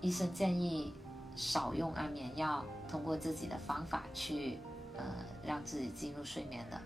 医生建议少用安眠药，通过自己的方法去呃让自己进入睡眠的。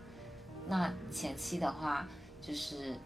那前期的话就是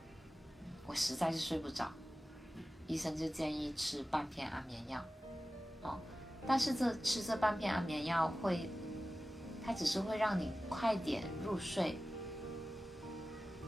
我实在是睡不着，医生就建议吃半片安眠药，哦，但是这吃这半片安眠药会。它只是会让你快点入睡，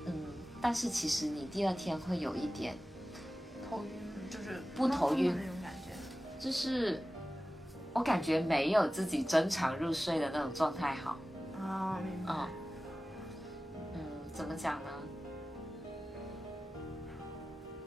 嗯，但是其实你第二天会有一点头晕，就是不头晕那种感觉，就是我感觉没有自己正常入睡的那种状态好。啊，明白。嗯，怎么讲呢？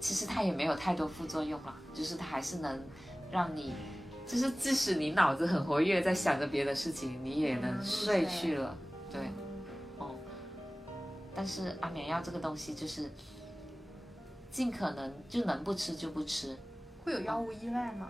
其实它也没有太多副作用啊，就是它还是能让你。就是即使你脑子很活跃，在想着别的事情，你也能睡去了。对，哦。但是安眠药这个东西，就是尽可能就能不吃就不吃。会有药物依赖吗？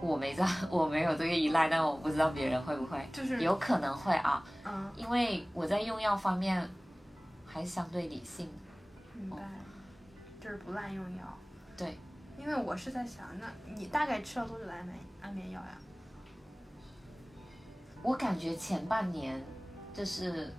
我没在，我没有这个依赖，但我不知道别人会不会。就是有可能会啊。嗯。因为我在用药方面还相对理性。明白。就是不滥用药。对。因为我是在想，那你大概吃了多久的安眠安眠药呀？我感觉前半年，就是，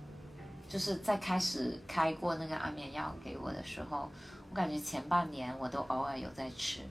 就是在开始开过那个安眠药给我的时候，我感觉前半年我都偶尔有在吃，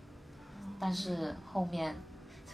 但是后面，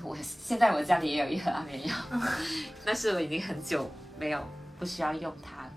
我现在我家里也有一盒安眠药，但是我已经很久没有不需要用它了，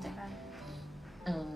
对，嗯。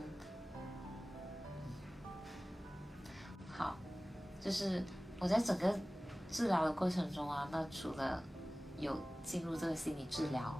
就是我在整个治疗的过程中啊，那除了有进入这个心理治疗，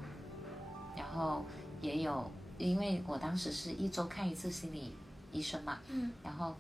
然后也有，因为我当时是一周看一次心理医生嘛，嗯，然后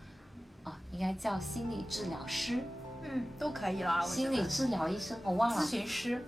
哦，应该叫心理治疗师，嗯，都可以啦。心理治疗医生我忘了。咨询师，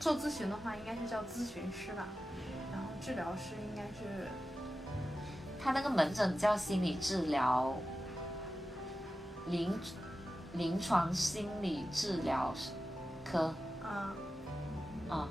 做咨询的话应该是叫咨询师吧，然后治疗师应该是，他那个门诊叫心理治疗。临临床心理治疗科，啊，啊，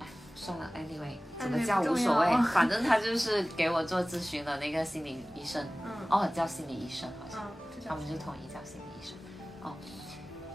哎，算了，anyway，怎么叫无所谓，反正他就是给我做咨询的那个心理医生，嗯，哦，叫心理医生好像，嗯，他们就统一叫心理医生，哦，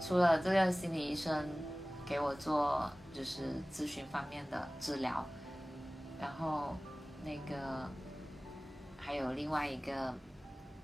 除了这个心理医生给我做就是咨询方面的治疗，然后那个还有另外一个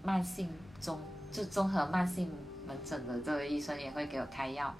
慢性综就综合慢性门诊的这个医生也会给我开药。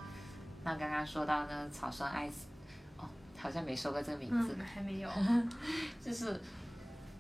那刚刚说到呢，草酸艾斯，哦，好像没说过这个名字，嗯，还没有。就是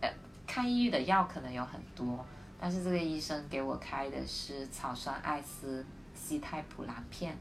呃，抗抑郁的药可能有很多，但是这个医生给我开的是草酸艾斯西泰普兰片，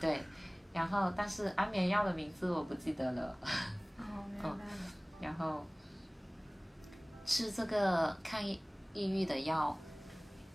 对，然后但是安眠药的名字我不记得了，哦，明白了。然后吃这个抗抑抑郁的药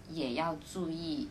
也要注意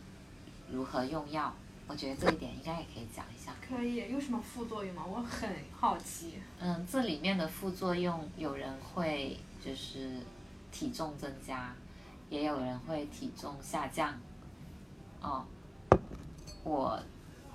如何用药，我觉得这一点应该也可以讲一下。可以，有什么副作用吗？我很好奇。嗯，这里面的副作用，有人会就是体重增加，也有人会体重下降。哦，我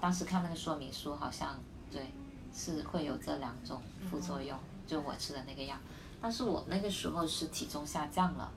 当时看那个说明书，好像对是会有这两种副作用，就我吃的那个药，但是我那个时候是体重下降了。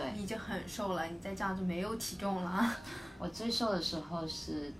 对，你已经很瘦了，你再这样就没有体重了。我最瘦的时候是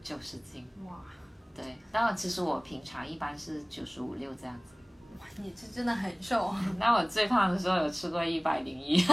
九十斤。哇，对，当然其实我平常一般是九十五六这样子。哇，你这真的很瘦。那我最胖的时候有吃过一百零一，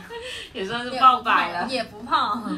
也算是爆百了。也不胖。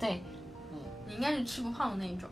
对，你应该是吃不胖的那种。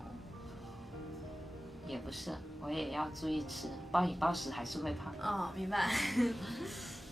也不是，我也要注意吃，暴饮暴食还是会胖。哦，明白。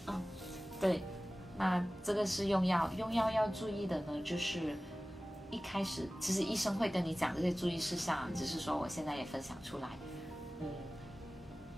嗯，对，那这个是用药，用药要注意的呢，就是一开始其实医生会跟你讲这些注意事项，只是说我现在也分享出来。嗯，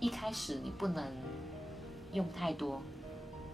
一开始你不能用太多，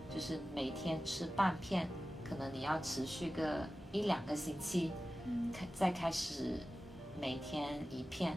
就是每天吃半片，可能你要持续个一两个星期，开再开始每天一片。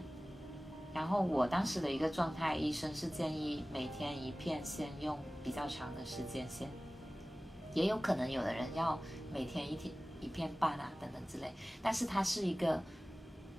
然后我当时的一个状态，医生是建议每天一片，先用比较长的时间先。也有可能有的人要每天一天一片半啊，等等之类。但是它是一个，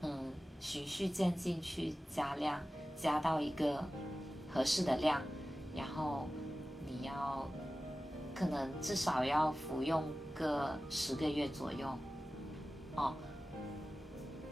嗯，循序渐进去加量，加到一个合适的量，然后你要可能至少要服用个十个月左右，哦，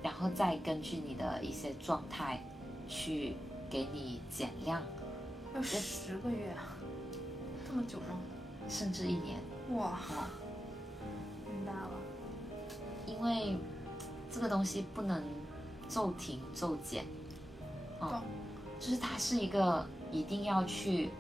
然后再根据你的一些状态。去给你减量，要十个月啊，这么久吗？甚至一年。哇，明白了。因为这个东西不能骤停骤减，哦，就是它是一个一定要去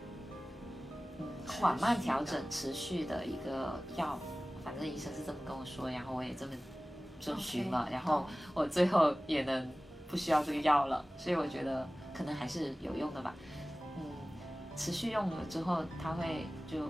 嗯缓慢调整、持续的一个药。反正医生是这么跟我说，然后我也这么遵循了，然后我最后也能。不需要这个药了，所以我觉得可能还是有用的吧。嗯，持续用了之后，它会就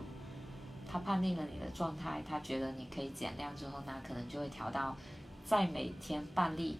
他判定了你的状态，他觉得你可以减量之后，那可能就会调到在每天半粒，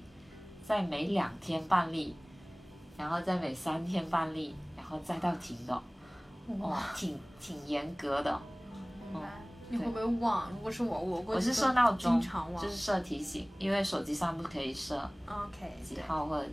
在每两天半粒，然后再每三天半粒，然后再到停的。哇，挺挺严格的。明白。你会不会忘？如果是我，我我是设闹钟，就是设提醒，因为手机上不可以设。OK。几号或者？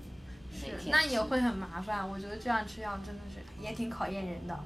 那也会很麻烦。我觉得这样吃药真的是也挺考验人的。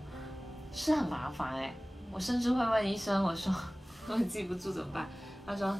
是很麻烦哎，我甚至会问医生，我说 我记不住怎么办？他说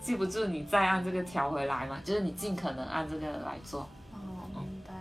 记不住你再按这个调回来嘛，就是你尽可能按这个来做。哦，明白。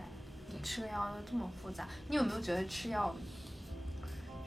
吃药又这么复杂，你有没有觉得吃药？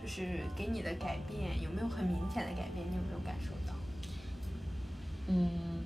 就是给你的改变有没有很明显的改变？你有没有感受到？嗯，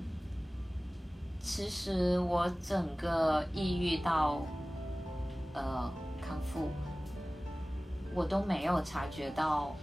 其实我整个抑郁到呃康复，我都没有察觉到，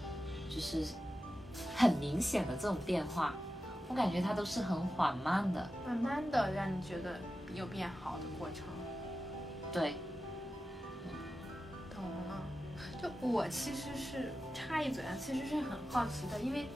就是很明显的这种变化。我感觉它都是很缓慢的，慢慢的让你觉得有变好的过程。对。懂了就我其实是插一嘴啊，其实是很好奇的，因为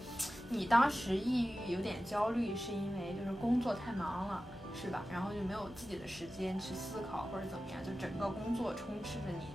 你当时抑郁有点焦虑，是因为就是工作太忙了，是吧？然后就没有自己的时间去思考或者怎么样，就整个工作充斥着你，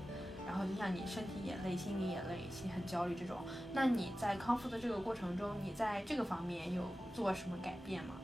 然后就像你身体也累，心里也累，心很焦虑这种。那你在康复的这个过程中，你在这个方面有做什么改变吗？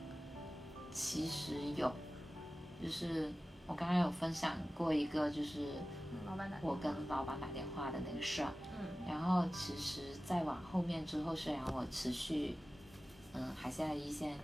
其实有，就是我刚刚有分享过一个，就是。我跟老板打电话的那个事儿，嗯，然后其实再往后面之后，虽然我持续，嗯，还在一线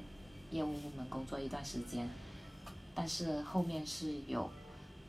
业务部门工作一段时间，但是后面是有，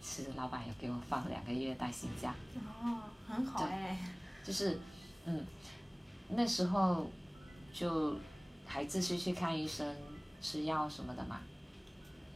其实老板有给我放两个月带薪假，哦，很好哎，就是，嗯，那时候就还继续去看医生、吃药什么的嘛，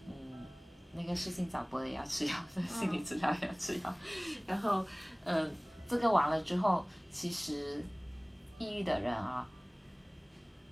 嗯，那个事情早播的也要吃药，心理治疗也要吃药，然后，嗯，这个完了之后，其实抑郁的人啊，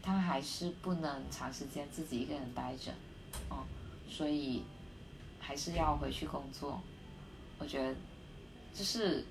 他还是不能长时间自己一个人待着，哦，所以还是要回去工作。我觉得就是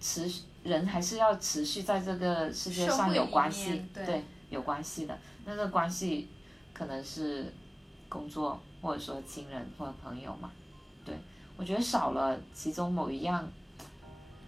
持续人还是要持续在这个世界上有关系对对，有关系的。那个关系可能是工作，或者说亲人或者朋友嘛。对，我觉得少了其中某一样，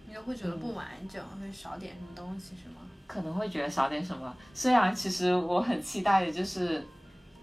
你就会觉得不完整，会少点什么东西是吗？可能会觉得少点什么。虽然其实我很期待的就是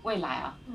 未来啊，嗯，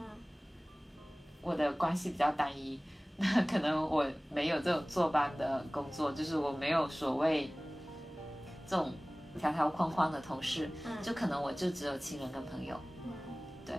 我的关系比较单一，那 可能我没有这种坐班的工作，就是我没有所谓这种条条框框的同事，嗯。就可能我就只有亲人跟朋友。对，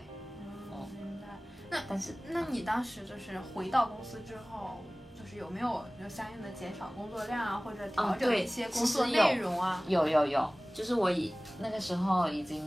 嗯，明白。但是那你当时就是回到公司之后，就是有没有就相应的减少工作量啊，或者调整一些工作内容啊？有有有，就是我已那个时候已经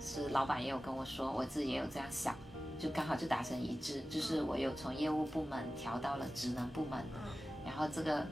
是老板也有跟我说，我自己也有这样想，就刚好就达成一致，就是我有从业务部门调到了职能部门，嗯。然后这个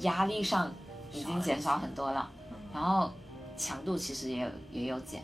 压力上已经减少很多了，然后强度其实也有也有减，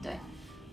对，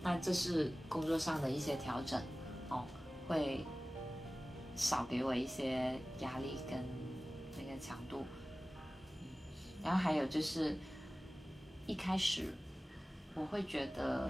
那这是工作上的一些调整，哦，会少给我一些压力跟那个强度，嗯然后还有就是一开始我会觉得。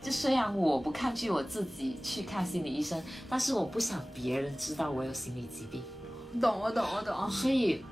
就虽然我不抗拒我自己去看心理医生，但是我不想别人知道我有心理疾病。懂，我懂，我懂。所以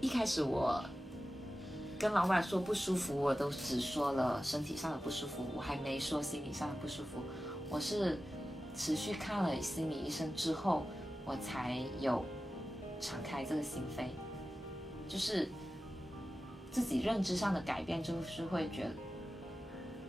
一开始我跟老板说不舒服，我都只说了身体上的不舒服，我还没说心理上的不舒服。我是持续看了心理医生之后，我才有敞开这个心扉，就是自己认知上的改变，就是会觉得，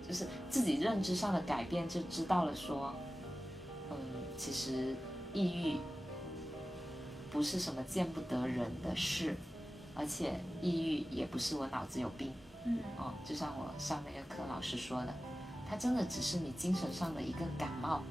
就是自己认知上的改变，就知道了说，嗯，其实抑郁不是什么见不得人的事，而且抑郁也不是我脑子有病嗯。哦，就像我上那个课老师说的，它真的只是你精神上的一个感冒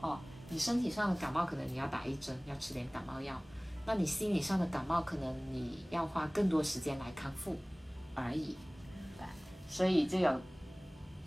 哦，你身体上的感冒可能你要打一针，要吃点感冒药，那你心理上的感冒可能你要花更多时间来康复而已，白。所以就有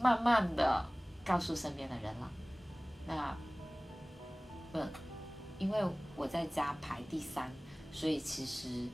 慢慢的告诉身边的人了，那，嗯，因为我在家排第三，所以其实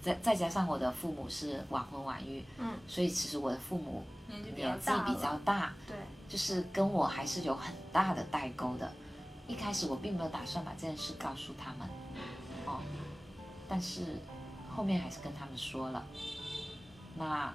再再加上我的父母是晚婚晚育，嗯，所以其实我的父母年纪比较大比较大，对，就是跟我还是有很大的代沟的。一开始我并没有打算把这件事告诉他们，哦，但是后面还是跟他们说了。那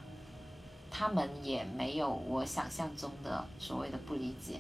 他们也没有我想象中的所谓的不理解，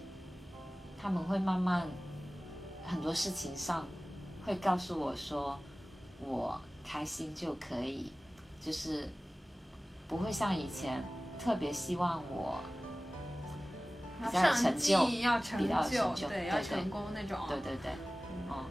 他们会慢慢很多事情上会告诉我说，我开心就可以，就是不会像以前特别希望我要比较成就进，要成比较成就对，成功那种。对对对，哦，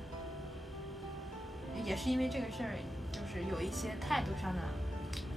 也是因为这个事儿，就是有一些态度上的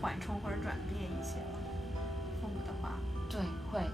缓冲或者转变一些了。父母的话，对会，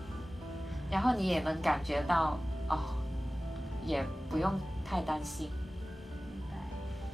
然后你也能感觉到哦，也不用太担心，明白。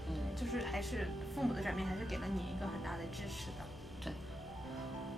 嗯，就是还是父母的转变，还是给了你一个很大的支持的。对。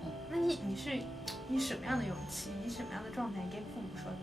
嗯，那你你是以什么样的勇气，以什么样的状态跟父母说的？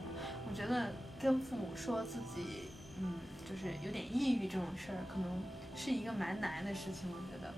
我觉得跟父母说自己，嗯，就是有点抑郁这种事儿，可能是一个蛮难的事情。我觉得，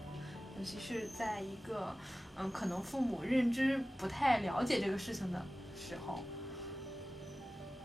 尤其是在一个嗯，可能父母认知不太了解这个事情的时候。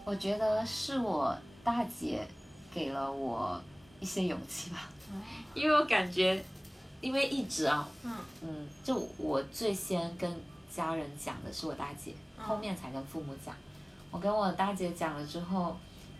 我觉得是我大姐给了我一些勇气吧，嗯因为我感觉，因为一直啊，嗯嗯，就我最先跟家人讲的是我大姐，嗯后面才跟父母讲。我跟我大姐讲了之后，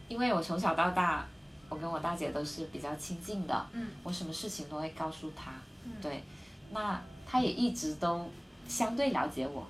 因为我从小到大，我跟我大姐都是比较亲近的，嗯我什么事情都会告诉她，嗯，对，那他也一直都相对了解我，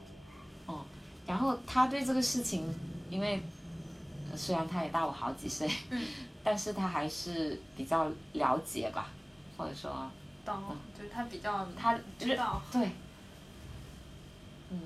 哦，然后他对这个事情，因为呃虽然他也大我好几岁，嗯，但是他还是比较了解吧，或者说，懂，就是他比较他知道，对，嗯，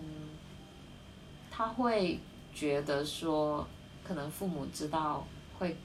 他会觉得说，可能父母知道会，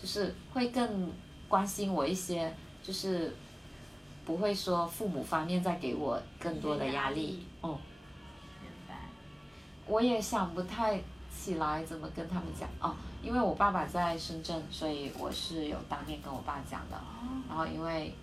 就是会更关心我一些，就是不会说父母方面再给我更多的压力，哦，明白，我也想不太起来怎么跟他们讲哦，因为我爸爸在深圳，所以我是有当面跟我爸讲的，然后因为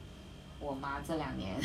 我妈这两年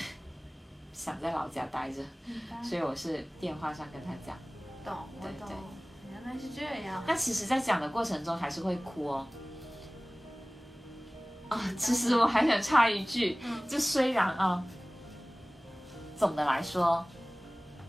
想在老家待着，所以我是电话上跟他讲。懂，我对对。懂，原来是这样，那其实，在讲的过程中还是会哭哦。啊，其实我还想插一句，嗯。就虽然啊，总的来说，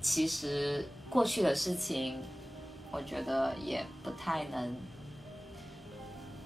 其实过去的事情，我觉得也不太能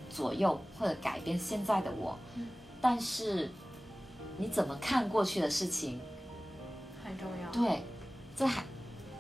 左右或者改变现在的我，嗯。但是你怎么看过去的事情，很重要，对，这还，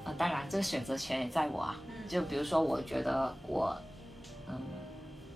啊，当然这个选择权也在我啊。嗯。就比如说，我觉得我，嗯，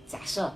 假设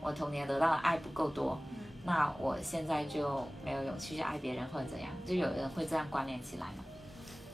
我童年得到的爱不够多，嗯那我现在就没有勇气去爱别人或者怎样，就有人会这样关联起来嘛。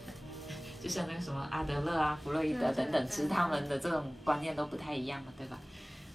就像那个什么阿德勒啊、弗洛伊德等等，其实他们的这种观念都不太一样嘛，对吧？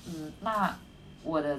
嗯，那我的，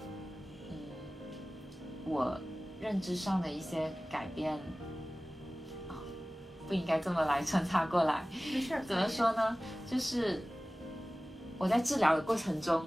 嗯，我认知上的一些改变，啊，不应该这么来穿插过来。没事，怎么说呢？就是我在治疗的过程中，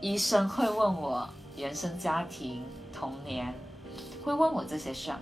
医生会问我原生家庭、童年，会问我这些事儿，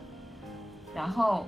然后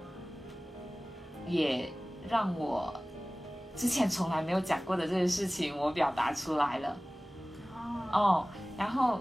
也让我之前从来没有讲过的这些事情，我表达出来了。哦，哦，然后，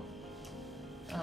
嗯，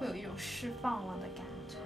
会有一种释放了的感觉，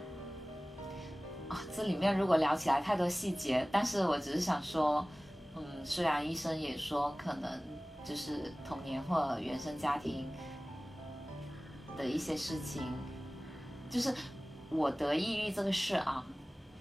啊，这里面如果聊起来太多细节，但是我只是想说，嗯，虽然医生也说可能就是童年或原生家庭的一些事情，就是我得抑郁这个事啊，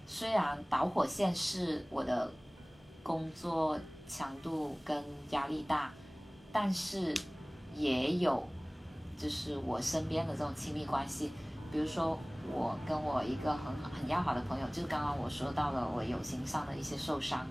虽然导火线是我的工作强度跟压力大，但是也有就是我身边的这种亲密关系，比如说我跟我一个很很要好的朋友，就是刚刚我说到了我友情上的一些受伤，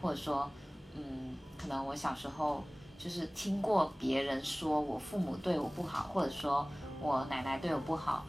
或者说，嗯，可能我小时候就是听过别人说我父母对我不好，或者说我奶奶对我不好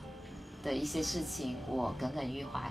的一些事情，我耿耿于怀，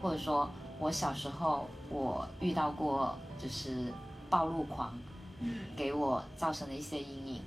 或者说我小时候我遇到过就是暴露狂，嗯。给我造成的一些阴影，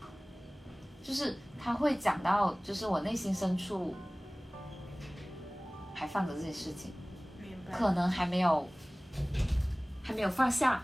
就是他会讲到，就是我内心深处还放着这些事情，可能还没有还没有放下。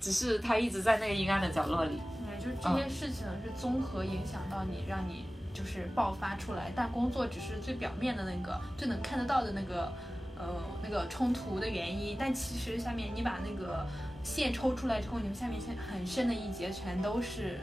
只是他一直在那个阴暗的角落里。对，就是这些事情是综合影响到你，让你就是爆发出来。但工作只是最表面的那个，最能看得到的那个，呃，那个冲突的原因。但其实下面你把那个线抽出来之后，你们下面线很深的一节全都是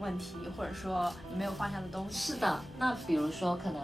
问题，或者说你没有放下的东西。是的，那比如说可能，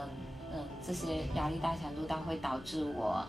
嗯，这些压力大强度大会导致我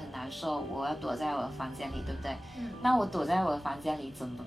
很难受，我要躲在我的房间里，对不对？嗯那我躲在我的房间里怎么，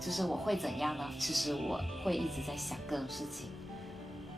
就是我会怎样呢？其实我会一直在想各种事情，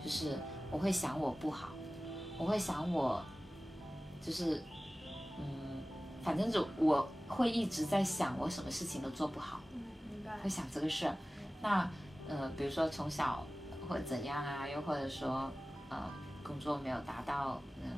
就是我会想我不好，我会想我，就是，嗯，反正就我会一直在想我什么事情都做不好。嗯，明白会。想这个事儿。那呃，比如说从小或者怎样啊，又或者说呃，工作没有达到呃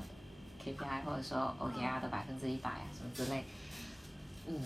KPI 或者说 OKR 的百分之一百啊什么之类，嗯，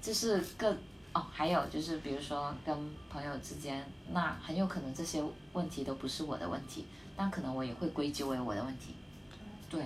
就是各哦，还有就是比如说跟朋友之间，那很有可能这些问题都不是我的问题，但可能我也会归咎为我的问题。对，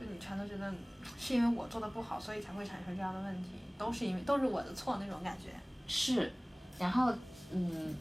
就你全都觉得是因为我做的不好，所以才会产生这样的问题，都是因为都是我的错那种感觉。是，然后嗯，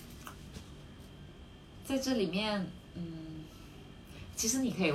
在这里面嗯，其实你可以，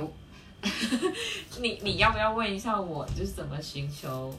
你你要不要问一下我，就是怎么寻求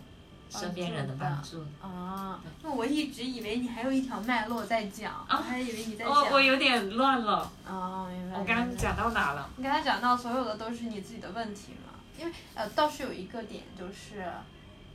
身边人的帮助？啊，那我一直以为你还有一条脉络在讲，我还以为你在讲。哦，我有点乱了，哦，明白。我刚刚讲到哪了？你刚才讲到所有的都是你自己的问题嘛？因为呃，倒是有一个点就是，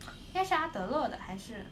应该是阿德勒的，还是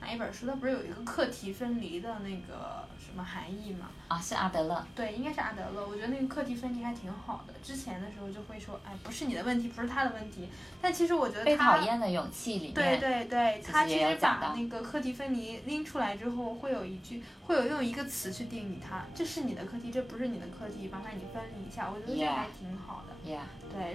哪一本书，它不是有一个课题分离的那个什么含义嘛？啊，是阿德勒。对，应该是阿德勒。我觉得那个课题分离还挺好的。之前的时候就会说，哎，不是你的问题，不是他的问题。但其实我觉得被讨厌的勇气里面，对对对，他其实把那个课题分离拎出来之后，会有一句，会有用一个词去定义它，这是你的课题，这不是你的课题，麻烦你分离一下。我觉得这还挺好的。Yeah. 对，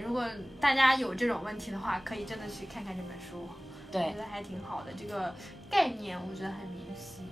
如果大家有这种问题的话，可以真的去看看这本书。对，我觉得还挺好的，这个概念我觉得很明晰。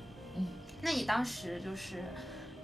嗯，那你当时就是，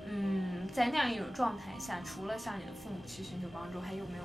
嗯，在那样一种状态下，除了向你的父母去寻求帮助，还有没有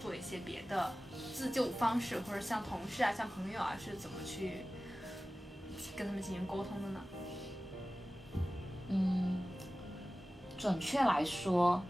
做一些别的自救方式，或者像同事啊、像朋友啊，是怎么去跟他们进行沟通的呢？嗯，准确来说，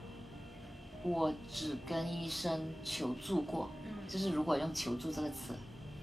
我只跟医生求助过，就是如果用求助这个词。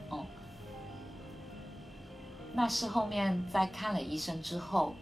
哦那是后面在看了医生之后，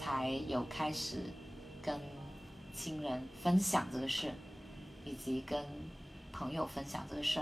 才有开始跟亲人分享这个事，以及跟朋友分享这个事。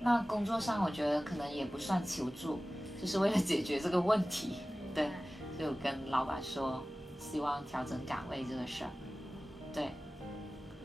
那工作上我觉得可能也不算求助，就是为了解决这个问题，对，就跟老板说希望调整岗位这个事儿，对，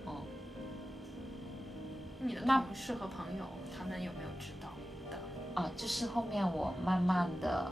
哦。你的同事和朋友他们有没有知道的？啊，就是后面我慢慢的。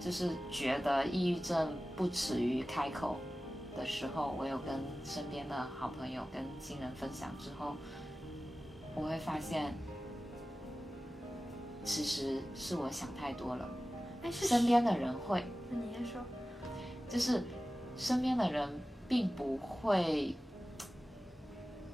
就是觉得抑郁症不耻于开口的时候，我有跟身边的好朋友、跟亲人分享之后，我会发现，其实是我想太多了。身边的人会，那你先说，就是身边的人并不会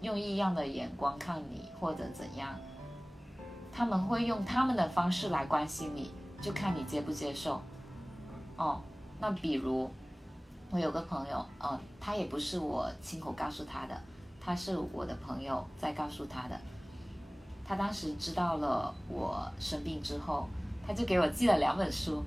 用异样的眼光看你或者怎样，他们会用他们的方式来关心你，就看你接不接受。哦，那比如我有个朋友，哦，他也不是我亲口告诉他的，他是我的朋友在告诉他的。他当时知道了我生病之后，他就给我寄了两本书。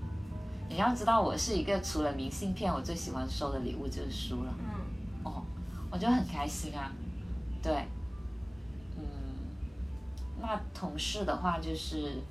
你要知道，我是一个除了明信片，我最喜欢收的礼物就是书了。嗯。哦，我就很开心啊。对。嗯。那同事的话就是。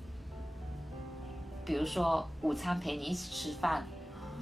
比如说午餐陪你一起吃饭，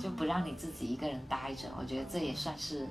就不让你自己一个人待着，我觉得这也算是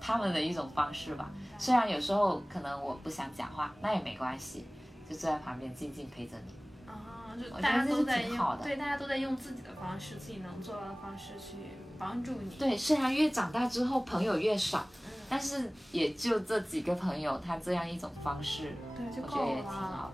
他们的一种方式吧。虽然有时候可能我不想讲话，那也没关系，就坐在旁边静静陪着你。啊，就大家都在用，对，大家都在用自己的方式，自己能做到的方式去帮助你。对，虽然越长大之后朋友越少，但是也就这几个朋友，他这样一种方式，对，就我觉得也挺好。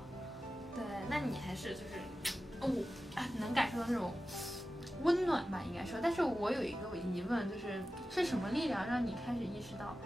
对，那你还是就是，哦。能感受到那种温暖吧，应该说。但是我有一个疑问，就是是什么力量让你开始意识到，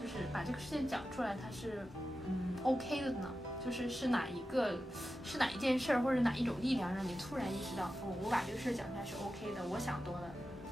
就是把这个事情讲出来，它是嗯 OK 的呢？就是是哪一个，是哪一件事儿，或者哪一种力量让你突然意识到，哦，我把这个事儿讲出来是 OK 的，我想多了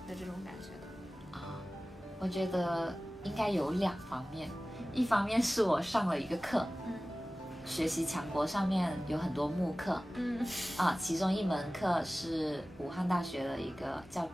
的这种感觉的？啊，我觉得应该有两方面，一方面是我上了一个课。学习强国上面有很多慕课，嗯啊，其中一门课是武汉大学的一个叫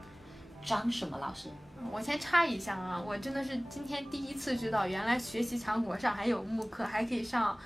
张什么老师。我先插一下啊，我真的是今天第一次知道，原来学习强国上还有慕课，还可以上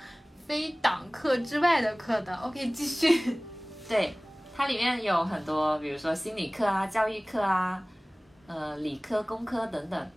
非党课之外的课的。OK，继续。对，它里面有很多，比如说心理课啊、教育课啊、呃理科、工科等等。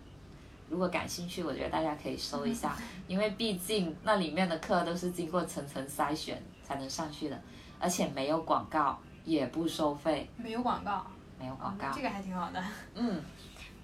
如果感兴趣，我觉得大家可以搜一下，因为毕竟那里面的课都是经过层层筛选才能上去的，而且没有广告，也不收费。没有广告，没有广告，这个还挺好的。嗯，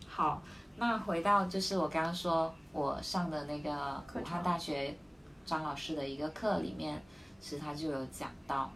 好，那回到就是我刚刚说我上的那个武汉大学张老师的一个课里面，其实他就有讲到，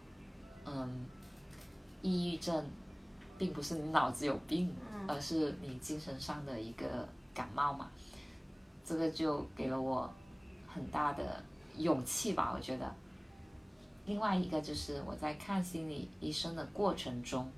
嗯，抑郁症并不是你脑子有病，而是你精神上的一个感冒嘛。这个就给了我很大的勇气吧，我觉得。另外一个就是我在看心理医生的过程中，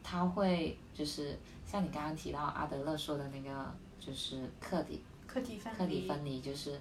他会就是像你刚刚提到阿德勒说的那个，就是课题课题分课题分离，就是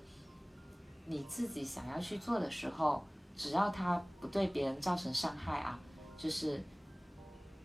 你自己想要去做的时候，只要他不对别人造成伤害啊，就是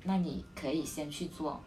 那你可以先去做。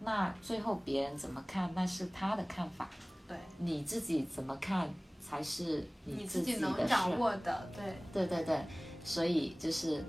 那最后别人怎么看，那是他的看法。对。你自己怎么看才是你自己能掌握的，对。对对对，所以就是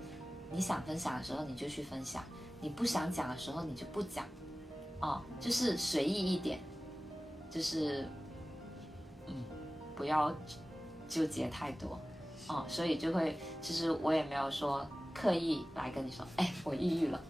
你想分享的时候你就去分享，你不想讲的时候，你就不讲，哦，就是随意一点，就是，嗯，不要纠结太多，哦，所以就会，其实我也没有说刻意来跟你说，哎，我抑郁了，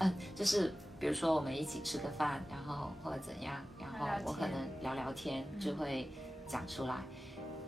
嗯，就是比如说我们一起吃个饭，然后或者怎样，然我可能聊聊天就会讲出来。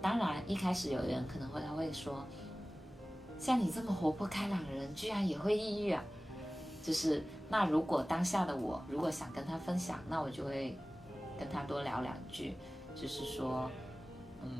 当然，一开始有人可能会他会说，像你这么活泼开朗的人，居然也会抑郁啊？就是那如果当下的我如果想跟他分享，那我就会跟他多聊两句，就是说，嗯，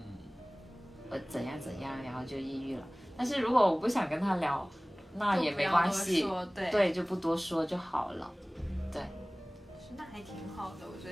我怎样怎样，然后就抑郁了。但是如果我不想跟他聊，那也没关系对，就不多说就好了。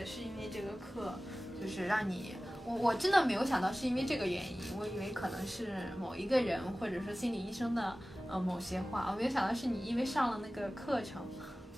得是因为这个课，就是让你，我我真的没有想到是因为这个原因，我以为可能是某一个人或者说心理医生的呃某些话，我没有想到是你因为上了那个课程，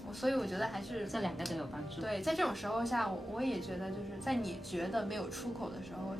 我所以我觉得还是这两个都有帮助。对，在这种时候下，我我也觉得就是在你觉得没有出口的时候，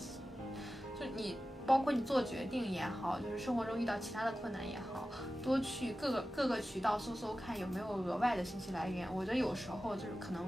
就你包括你做决定也好，就是生活中遇到其他的困难也好，多去各个各个渠道搜搜看有没有额外的信息来源。我觉得有时候就是可能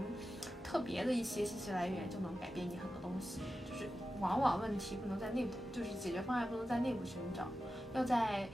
特别的一些信息来源就能改变你很多东西。就是往往问题不能在内部，就是解决方案不能在内部寻找，要在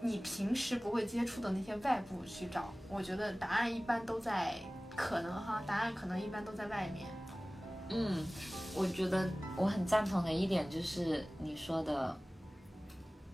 你平时不会接触的那些外部去找。我觉得答案一般都在可能哈，答案可能一般都在外面。嗯，我觉得我很赞同的一点就是你说的，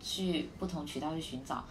去不同渠道去寻找。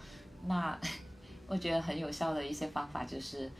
那 我觉得很有效的一些方法就是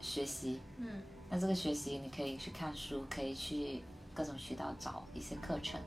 学习。嗯，那这个学习你可以去看书，可以去各种渠道找一些课程。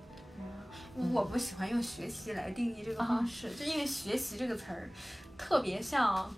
我不喜欢用学习来定义这个方式，就因为学习这个词儿特别像。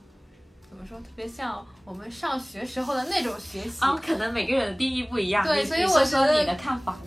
怎么说？特别像我们上学时候的那种学习，啊，可能每个人的定义不一样。对所以我觉得说你的看法。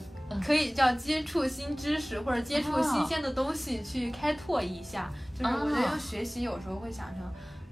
可以叫接触新知识或者接触新鲜的东西去开拓一下。就是我觉得用学习有时候会想成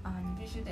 啊，你必须得，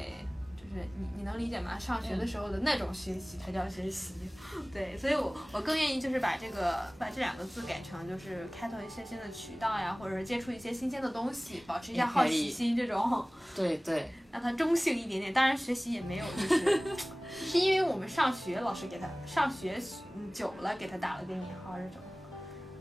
就是你你能理解吗？上学的时候的那种学习才叫学习。对，所以我我更愿意就是把这个把这两个字改成就是开拓一些新的渠道呀，或者是接触一些新鲜的东西，保持一下好奇心这种。对对，让它中性一点点。当然，学习也没有，就是 是因为我们上学，老师给他上学嗯久了，给他打了个引号这种。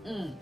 嗯，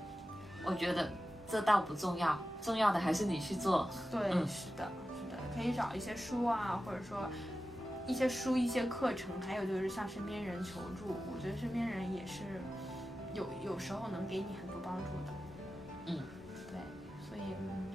我觉得这倒不重要，重要的还是你去做。对，是的，可以找一些书啊，或者说一些书、一些课程，还有就是向身边人求助。我觉得身边人也是有有时候能给你很多帮助的。嗯，对，所以嗯，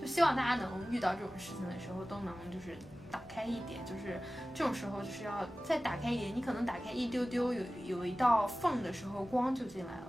就希望大家能遇到这种事情的时候，都能就是打开一点，就是这种时候就是要再打开一点。你可能打开一丢丢，有有一道缝的时候，光就进来了。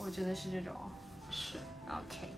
我觉得是这种。是。OK，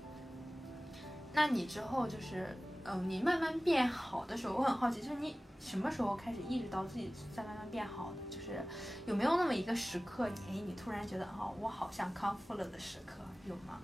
那你之后就是，嗯，你慢慢变好的时候，我很好奇，就是你什么时候开始意识到自己在慢慢变好的？就是有没有那么一个时刻，哎，你突然觉得，哦，我好像康复了的时刻，有吗？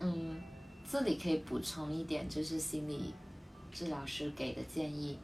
嗯，这里可以补充一点，就是心理治疗师给的建议，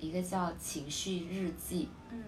一个叫情绪日记，嗯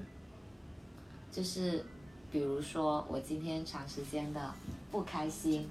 就是比如说我今天长时间的不开心，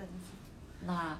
那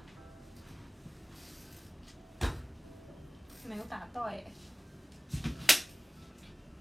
没有打到哎。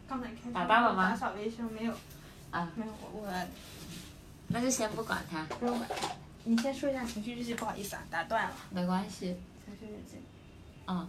刚才开打到了吗打扫卫生没有？啊，没有，我我那就先不管它，不用管。你先说一下情绪日记，不好意思啊，打断了。没关系。情绪日记，嗯，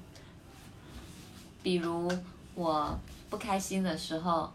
比如我不开心的时候，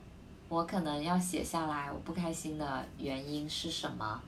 我可能要写下来我不开心的原因是什么，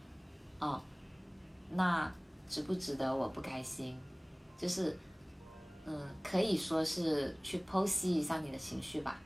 嗯，那值不值得我不开心？就是，嗯，可以说是去剖析一下你的情绪吧，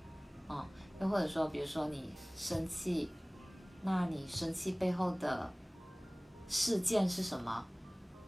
嗯，又或者说，比如说你生气，那你生气背后的事件是什么？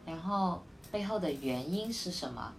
然后背后的原因是什么？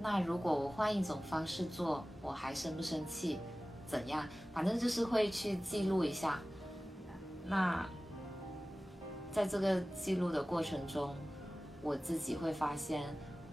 那如果我换一种方式做，我还生不生气？怎样？反正就是会去记录一下。那在这个记录的过程中，我自己会发现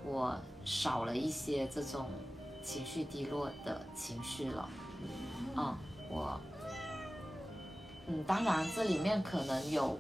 我少了一些这种情绪低落的情绪了。嗯，我，嗯，当然这里面可能有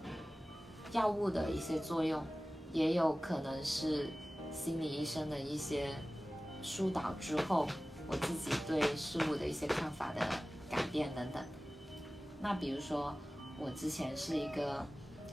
药物的一些作用，也有可能是心理医生的一些疏导之后，我自己对事物的一些看法的改变等等。那比如说，我之前是一个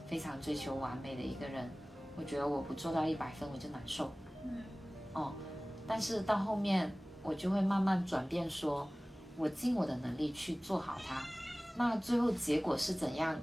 非常追求完美的一个人，我觉得我不做到一百分我就难受。嗯。哦，但是到后面我就会慢慢转变，说我尽我的能力去做好它。那最后结果是怎样？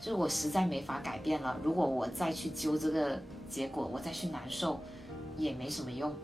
就是我实在没法改变了。如果我再去揪这个结果，我再去难受，也没什么用。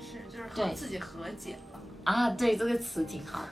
是，就是和自己和解了。啊，对，这个词挺好的。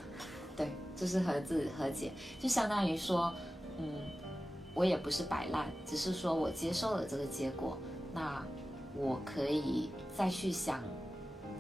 对，就是和自己和解，就相当于说，嗯，我也不是摆烂，只是说我接受了这个结果，那我可以再去想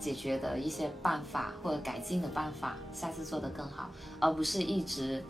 解决的一些办法或者改进的办法，下次做得更好，而不是一直。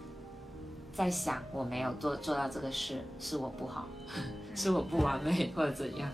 在想我没有做做到这个事，是我不好，是我不完美或者怎样？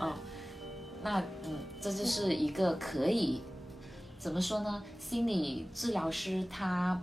嗯，那嗯，这就是一个可以怎么说呢？心理治疗师他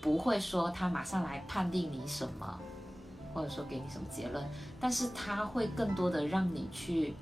不会说他马上来判定你什么，或者说给你什么结论，但是他会更多的让你去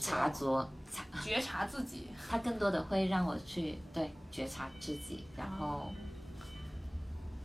察着、察觉察自己。他更多的会让我去对觉察自己，然后。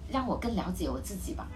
让我更了解我自己吧。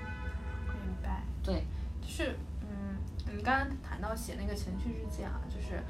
明白。对，就是嗯，你刚刚谈到写那个情绪日记啊，就是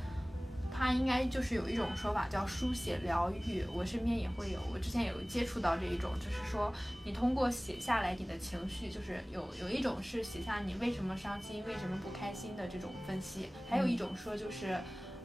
它应该就是有一种说法叫书写疗愈。我身边也会有，我之前有接触到这一种，就是说你通过写下来你的情绪，就是有有一种是写下你为什么伤心、为什么不开心的这种分析，还有一种说就是。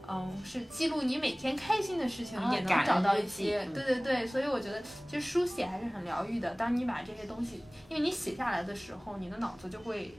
嗯，是记录你每天开心的事情，也能找到一些。对对对，所以我觉得其实书写还是很疗愈的。当你把这些东西，因为你写下来的时候，你的脑子就会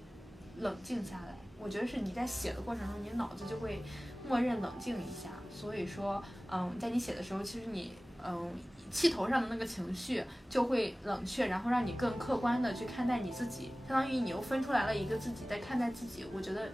冷静下来。我觉得是你在写的过程中，你脑子就会默认冷静一下。所以说，嗯，在你写的时候，其实你嗯气头上的那个情绪就会冷却，然后让你更客观的去看待你自己，相当于你又分出来了一个自己在看待自己。我觉得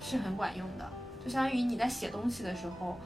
是很管用的。就相当于你在写东西的时候，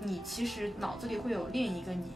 你其实脑子里会有另一个你，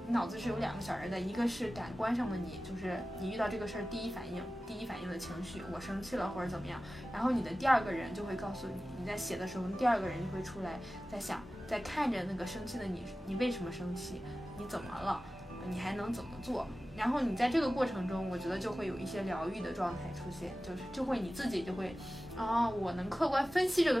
你脑子是有两个小人的，一个是感官上的你，就是你遇到这个事儿第一反应、第一反应的情绪，我生气了或者怎么样。然后你的第二个人就会告诉你，你在写的时候，第二个人就会出来在想，在看着那个生气的你，你为什么生气？你怎么了？你还能怎么做？然后你在这个过程中，我觉得就会有一些疗愈的状态出现，就是就会你自己就会，啊，我能客观分析这个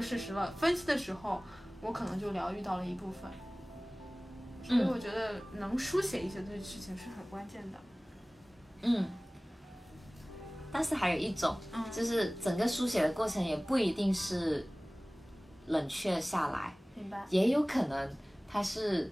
事实了。分析的时候，我可能就疗愈到了一部分。所以我觉得能书写一些这些事情是很关键的。嗯。但是还有一种，就是整个书写的过程也不一定是冷却下来，明白？也有可能它是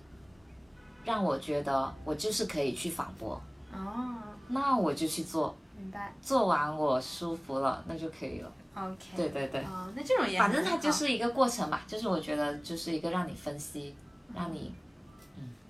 让我觉得我就是可以去反驳。哦，那我就去做，明白。做完我舒服了，那就可以了。OK。对对对。哦，那这种也反正它就是一个过程吧，就是我觉得就是一个让你分析，让你，嗯。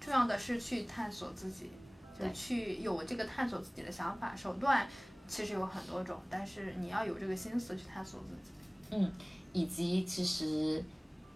重要的是去探索自己，就去有这个探索自己的想法。手段其实有很多种，但是你要有这个心思去探索自己。嗯，以及其实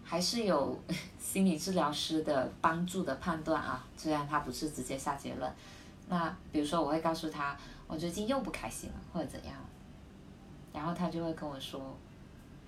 还是有 心理治疗师的帮助的判断啊，虽然他不是直接下结论。那比如说，我会告诉他，我最近又不开心了，或者怎样，然后他就会跟我说，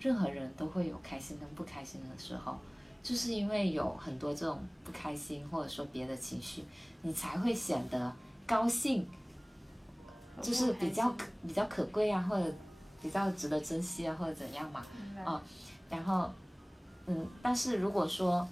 任何人都会有开心跟不开心的时候，就是因为有很多这种不开心或者说别的情绪，你才会显得高兴，就是比较可比较可贵啊，或者比较值得珍惜啊，或者怎样嘛，啊，然后，嗯，但是如果说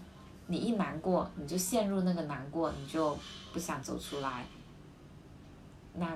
你一难过，你就陷入那个难过，你就不想走出来。那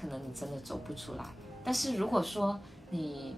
可能你真的走不出来。但是如果说你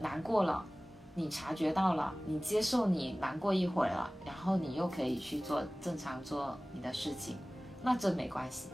难过了，你察觉到了，你接受你难过一会儿了，然后你又可以去做正常做你的事情，那这没关系。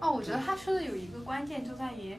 哦，我觉得他说的有一个关键就在于，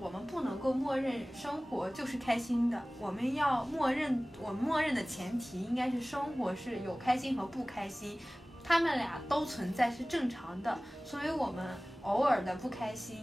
我们不能够默认生活就是开心的，我们要默认，我们默认的前提应该是生活是有开心和不开心，他们俩都存在是正常的，所以我们。偶尔的不开心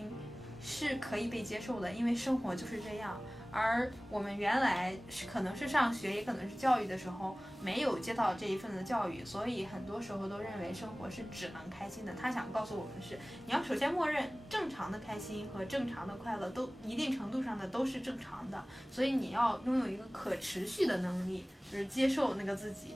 是可以被接受的，因为生活就是这样。而我们原来是可能是上学，也可能是教育的时候没有接到这一份的教育，所以很多时候都认为生活是只能开心的。他想告诉我们是，你要首先默认正常的开心和正常的快乐都一定程度上的都是正常的，所以你要拥有一个可持续的能力就是接受那个自己。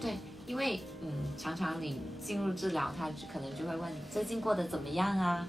对，因为嗯，常常你进入治疗，他可能就会问你最近过得怎么样啊？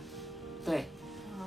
对，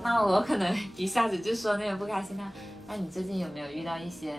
那我可能 一下子就说那个不开心那那你最近有没有遇到一些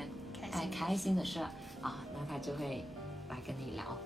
哎开心的事啊？那他就会来跟你聊，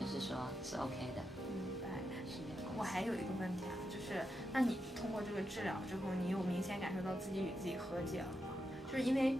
就是说是 OK 的。明白。是的。我还有一个问题啊，就是那你通过这个治疗之后，你有明显感受到自己与自己和解了吗？就是因为。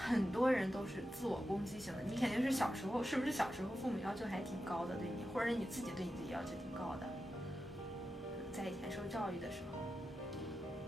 很多人都是自我攻击型的，你肯定是小时候，是不是小时候父母要求还挺高的对你，或者你自己对你自己要求挺高的，在以前受教育的时候，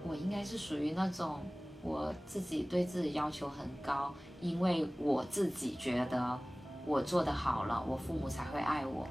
我应该是属于那种我自己对自己要求很高，因为我自己觉得我做的好了，我父母才会爱我。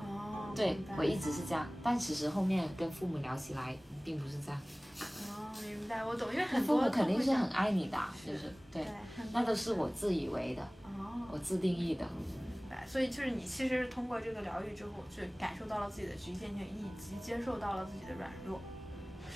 哦，对我一直是这样，但其实后面跟父母聊起来，并不是这样。哦明白，我懂，因为很多父母肯定是很爱你的，就是对，那都是我自以为的，哦我自定义的。明白，所以就是你其实通过这个疗愈之后，就感受到了自己的局限性，以及接受到了自己的软弱，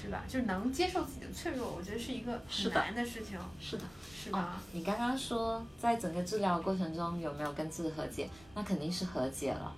是吧？就是能接受自己的脆弱，我觉得是一个很难的事情。是的，是吧？你刚刚说在整个治疗过程中有没有跟自己和解？那肯定是和解了。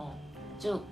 嗯，就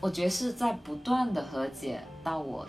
我觉得是在不断的和解到我。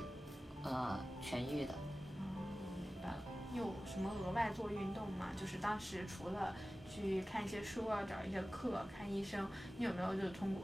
呃，痊愈的。哦，明白了。有什么额外做运动吗？就是当时除了去看一些书啊，找一些课，看医生，你有没有就是通过？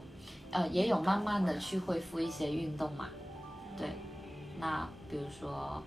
呃，也有慢慢的去恢复一些运动嘛。对。那比如说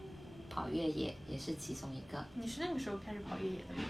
跑越野也是其中一个。你是那个时候开始跑越野的吗？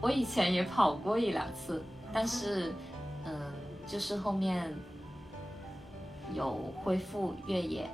我以前也跑过一两次，但是嗯，就是后面有恢复越野。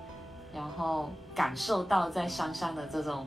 然后感受到在山上的这种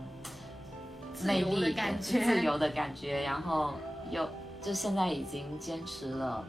魅力、感觉自由的感觉，然后又就现在已经坚持了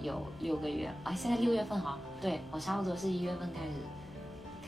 有六个月啊！现在六月份哈，对我差不多是一月份开始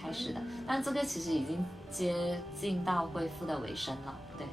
开始的，但这个其实已经接近到恢复的尾声了，对。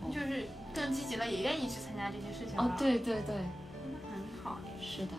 哦，就是更积极了，也愿意去参加这些事情了。哦，对对对，很好，是的。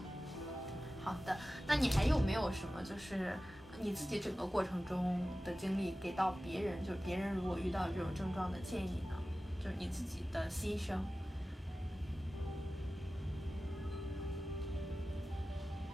好的，那你还有没有什么就是？你自己整个过程中的经历给到别人，就是别人如果遇到这种症状的建议呢？就是你自己的心声。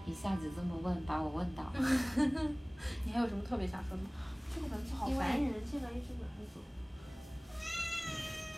一下子这么问，把我问倒了。你还有什么特别想说的吗？这个文字好烦人，这个一直轮着。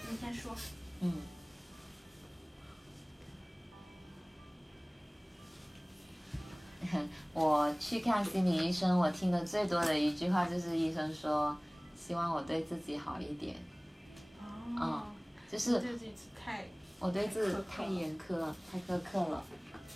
你先说。嗯。我去看心理医生，我听的最多的一句话就是医生说，希望我对自己好一点。哦。就是对自己太。我对自己太严苛了，太苛刻了。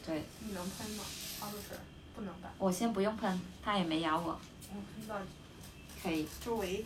对。你能喷吗？花露水？不能吧。我先不用喷，它也没咬我。我喷到。可以。周围。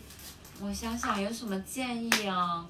我想想有什么建议啊？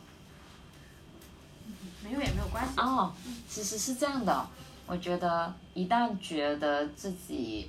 没有也没有关系。哦，其实是这样的。我觉得一旦觉得自己，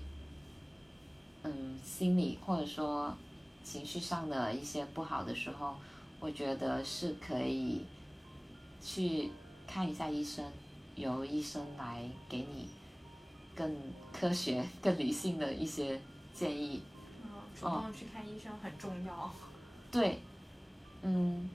嗯，心理或者说情绪上的一些不好的时候，我觉得是可以去看一下医生，由医生来给你更科学、更理性的一些建议。嗯，主动去看医生很重要。对，嗯。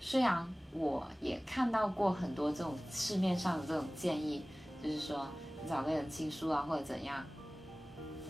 虽然我也看到过很多这种市面上的这种建议，就是说你找个人倾诉啊，或者怎样。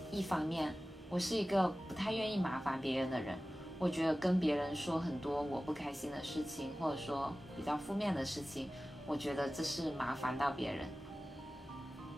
一方面，我是一个不太愿意麻烦别人的人，我觉得跟别人说很多我不开心的事情，或者说比较负面的事情，我觉得这是麻烦到别人。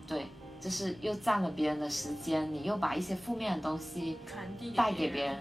对，就是又占了别人的时间，你又把一些负面的东西传递带给别人。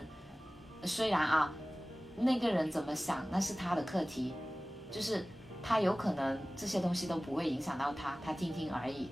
虽然啊。那个人怎么想，那是他的课题，就是他有可能这些东西都不会影响到他，他听听而已，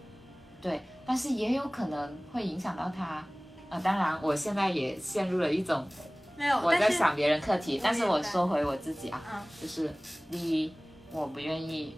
对。但是也有可能会影响到他，呃，当然我现在也陷入了一种，没有我在想别人课题，但是我说回我自己啊，就是第一，我不愿意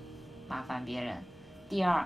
麻烦别人；第二，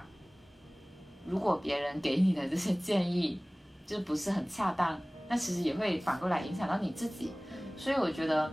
如果别人给你的这些建议就不是很恰当，那其实也会反过来影响到你自己，所以我觉得。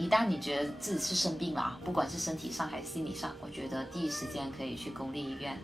一旦你觉得自己是生病了啊，不管是身体上还是心理上，我觉得第一时间可以去公立医院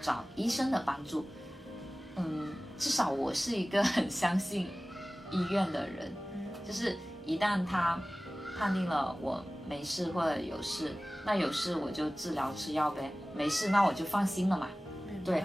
找医生的帮助。嗯，至少我是一个很相信医院的人，就是一旦他判定了我没事或者有事，那有事我就治疗吃药呗，没事那我就放心了嘛。对，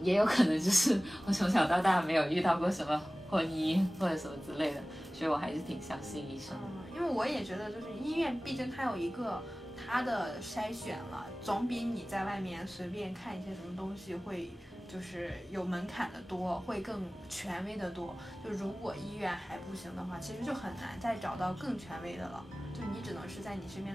也有可能就是 我从小到大没有遇到过什么婚姻或者什么之类的，所以我还是挺相信医生。嗯，因为我也觉得就是医院，毕竟它有一个它的筛选了，总比你在外面随便看一些什么东西会。就是有门槛的多，会更权威的多。就如果医院还不行的话，其实就很难再找到更权威的了。就你只能是在你身边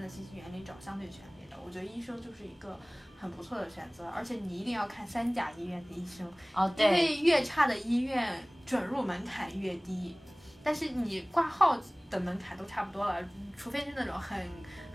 的信息源里找相对权威的。我觉得医生就是一个很不错的选择，而且你一定要看三甲医院的医生哦，对，因为越差的医院准入门槛越低，但是你挂号的门槛都差不多了，除非是那种很。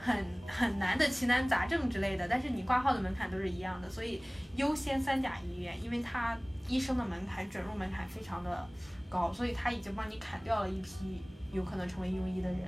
很很难的奇难杂症之类的，但是你挂号的门槛都是一样的，所以优先三甲医院，因为它医生的门槛准入门槛非常的高，所以他已经帮你砍掉了一批有可能成为庸医的人。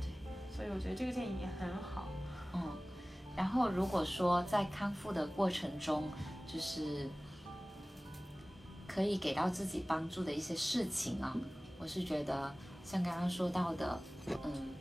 对，所以我觉得这个建议也很好。然后如果说在康复的过程中，就是可以给到自己帮助的一些事情啊，我是觉得像刚刚说到的，嗯。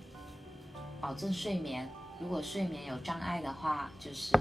保证睡眠，如果睡眠有障碍的话，就是，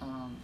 嗯，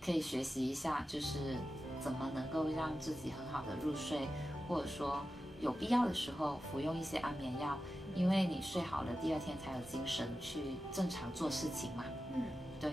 可以学习一下，就是怎么能够让自己很好的入睡，或者说有必要的时候服用一些安眠药，因为你睡好了，第二天才有精神去正常做事情嘛。嗯，对，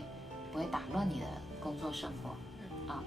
不会打乱你的工作生活。嗯啊，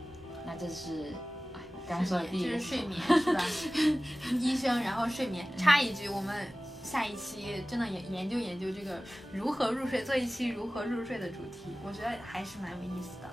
那这是，哎，刚说的第一个，就是睡眠是吧？医生，然后睡眠。插一句，我们。下一期真的研研究研究这个如何入睡，做一期如何入睡的主题，我觉得还是蛮有意思的。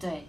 对，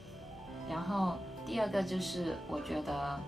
然后第二个就是我觉得，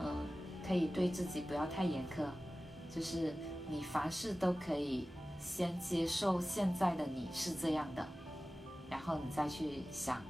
嗯，可以对自己不要太严苛，就是你凡事都可以先接受现在的你是这样的，然后你再去想，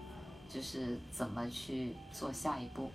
就是怎么去做下一步。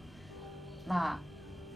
那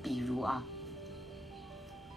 比如啊，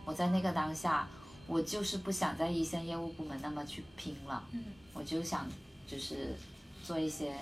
我在那个当下。我就是不想在一线业务部门那么去拼了，我就想就是做一些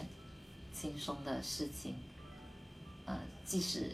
轻松的事情，呃，即使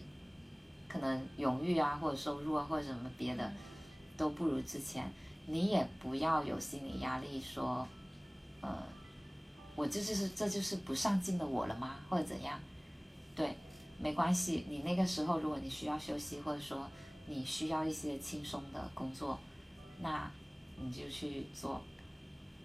可能荣誉啊或者收入啊或者什么别的都不如之前，你也不要有心理压力说，呃，我这就是这就是不上进的我了吗？或者怎样？对，没关系，你那个时候如果你需要休息或者说你需要一些轻松的工作。那你就去做。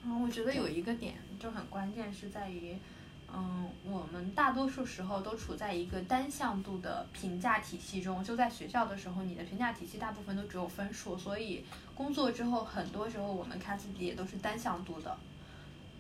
嗯，我觉得有一个点就很关键，是在于，嗯，我们大多数时候都处在一个单向度的评价体系中。就在学校的时候，你的评价体系大部分都只有分数，所以工作之后，很多时候我们看自己也都是单向度的。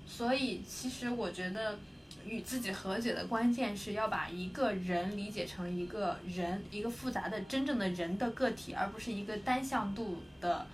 所以，其实我觉得与自己和解的关键是要把一个人理解成一个人，一个复杂的真正的人的个体，而不是一个单向度的。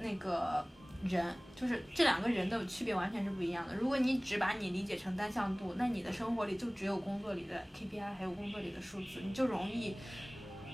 那个人就是这两个人的区别完全是不一样的。如果你只把你理解成单向度，那你的生活里就只有工作里的 KPI，还有工作里的数字，你就容易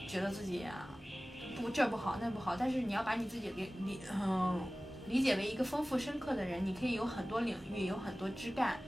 觉得自己啊不这不好那不好。但是你要把你自己给理嗯理解为一个丰富深刻的人，你可以有很多领域，有很多枝干，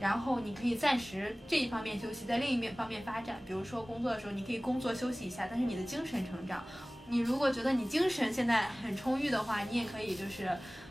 然后你可以暂时这一方面休息，在另一面方面发展。比如说工作的时候，你可以工作休息一下，但是你的精神成长。你如果觉得你精神现在很充裕的话，你也可以就是，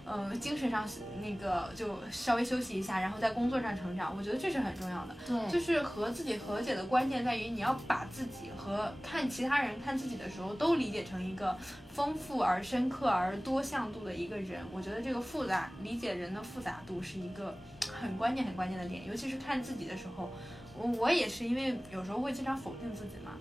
嗯，精神上那个就稍微休息一下，然后在工作上成长。我觉得这是很重要的。对，就是和自己和解的关键在于你要把自己和看其他人看自己的时候都理解成一个丰富而深刻而多向度的一个人。我觉得这个复杂理解人的复杂度是一个很关键很关键的点，尤其是看自己的时候，我我也是因为有时候会经常否定自己嘛。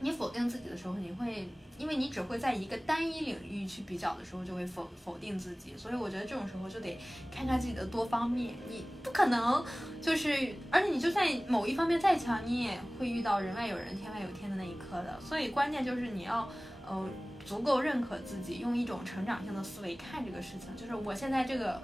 你否定自己的时候，你会。因为你只会在一个单一领域去比较的时候，就会否否定自己，所以我觉得这种时候就得看看自己的多方面。你不可能就是，而且你就算某一方面再强，你也会遇到人外有人，天外有天的那一刻的。所以关键就是你要，呃，足够认可自己，用一种成长性的思维看这个事情。就是我现在这个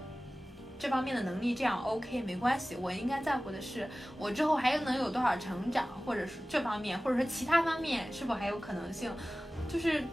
这方面的能力这样 OK 没关系，我应该在乎的是我之后还能有多少成长，或者是这方面，或者说其他方面是否还有可能性。就是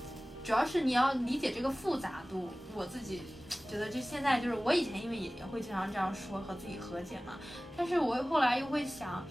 主要是你要理解这个复杂度。我自己觉得，就现在就是我以前因为也也会经常这样说和自己和解嘛，但是我后来又会想，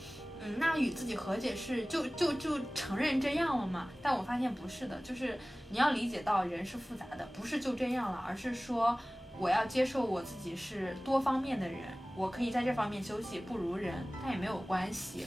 嗯，那与自己和解是就就就承认这样了吗？但我发现不是的，就是你要理解到人是复杂的，不是就这样了，而是说我要接受我自己是多方面的人，我可以在这方面休息不如人，但也没有关系。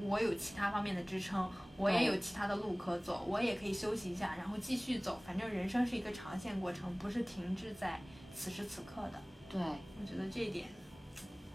我有其他方面的支撑，我也有其他的路可走，我也可以休息一下，然后继续走。反正人生是一个长线过程，不是停滞在此时此刻的。对，我觉得这一点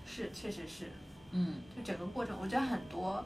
是，确实是。嗯，就整个过程，我觉得很多，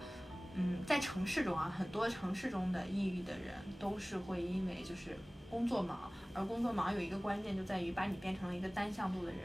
嗯，在城市中啊，很多城市中的抑郁的人都是会因为就是工作忙，而工作忙有一个关键就在于把你变成了一个单向度的人，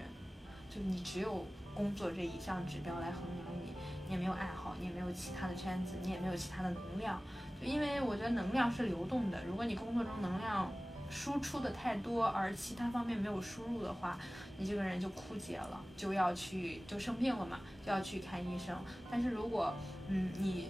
就你只有工作这一项指标来衡量你。你也没有爱好，你也没有其他的圈子，你也没有其他的能量，就因为我觉得能量是流动的。如果你工作中能量输出的太多，而其他方面没有输入的话，你这个人就枯竭了，就要去就生病了嘛，就要去看医生。但是如果嗯你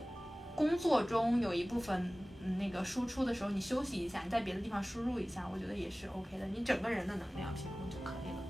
工作中有一部分嗯那个输出的时候，你休息一下，你在别的地方输入一下，我觉得也是 OK 的。你整个人的能量平衡就可以了。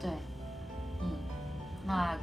对，嗯，那。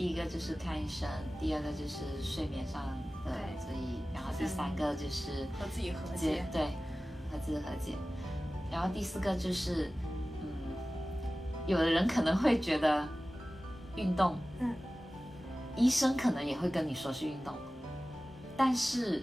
第一个就是看医生，第二个就是睡眠上的注意，然后第三个就是和自己和解，对，和自己和解，然后第四个就是，嗯，有的人可能会觉得运动，嗯，医生可能也会跟你说是运动，但是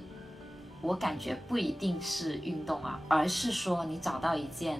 我感觉不一定是运动啊，而是说你找到一件，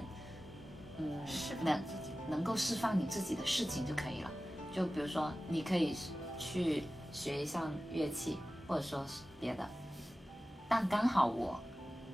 嗯，能能够释放你自己的事情就可以了。就比如说，你可以去学一项乐器，或者说是别的。但刚好我，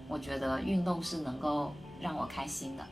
我觉得运动是能够让我开心的，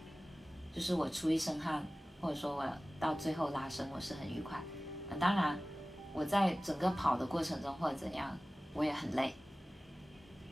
就是我出一身汗，或者说我到最后拉伸，我是很愉快。当然，我在整个跑的过程中或者怎样，我也很累。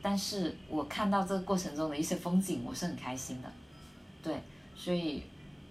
但是我看到这个过程中的一些风景，我是很开心的。对，所以。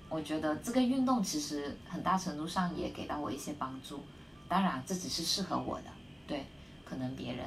我觉得这个运动其实很大程度上也给到我一些帮助，当然这只是适合我的，对，可能别人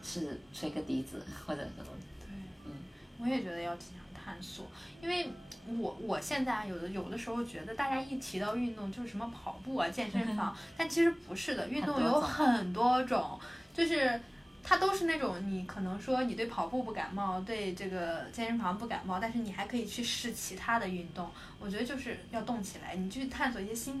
是吹个笛子或者什么。对，嗯，我也觉得要经常探索，因为我我现在有的有的时候觉得大家一提到运动就是什么跑步啊、健身房，但其实不是的，运动有很多种，就是。它都是那种你可能说你对跑步不感冒，对这个健身房不感冒，但是你还可以去试其他的运动。我觉得就是要动起来，你去探索一些新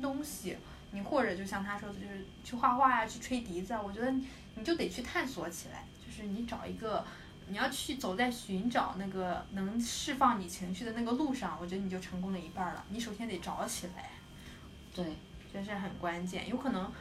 东西，你或者就像他说的，就是去画画呀，去吹笛子啊。我觉得你就得去探索起来，就是你找一个，你要去走在寻找那个能释放你情绪的那个路上，我觉得你就成功了一半了。你首先得找起来，对，这是很关键。有可能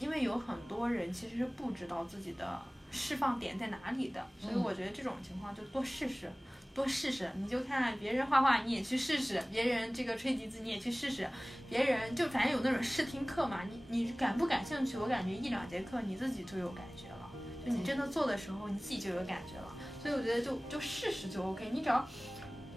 因为有很多人其实是不知道自己的。释放点在哪里的？所以我觉得这种情况就多试试，多试试。你就看别人画画，你也去试试；别人这个吹笛子，你也去试试。别人就反正有那种试听课嘛，你你感不感兴趣？我感觉一两节课你自己就有感觉了，就你真的做的时候你自己就有感觉了。所以我觉得就就试试就 OK。你只要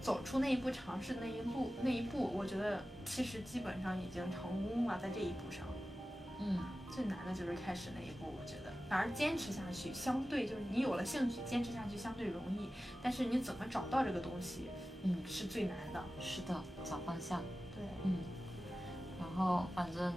走出那一步，尝试那一步那一步，我觉得其实基本上已经成功了，在这一步上。嗯，最难的就是开始那一步，我觉得，反而坚持下去，相对就是你有了兴趣，坚持下去相对容易。但是你怎么找到这个东西，嗯，是最难的。是的，找方向。对，嗯。然后反正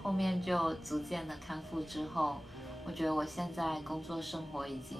后面就逐渐的康复之后，我觉得我现在工作生活已经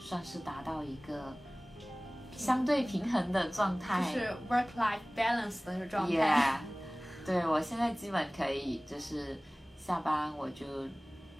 算是达到一个相对平衡的状态，就是 work life balance 的状态。对，我现在基本可以就是。下班我就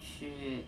去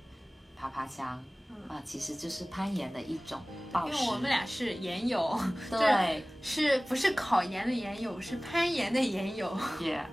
爬爬墙，啊，其实就是攀岩的一种。因为我们俩是岩友，对，是不是考研的岩友？是攀岩的岩友。也，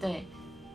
对，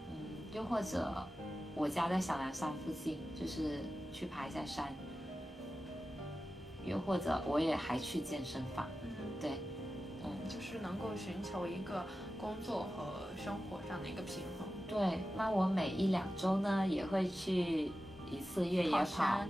嗯，又或者我家在小南山附近，就是去爬一下山。又或者我也还去健身房，对，嗯，就是能够寻求一个工作和生活上的一个平衡。对，那我每一两周呢也会去一次越野跑，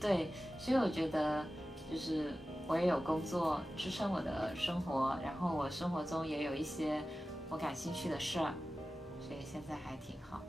对，所以我觉得就是我也有工作支撑我的生活，然后我生活中也有一些我感兴趣的事儿，所以现在还挺好。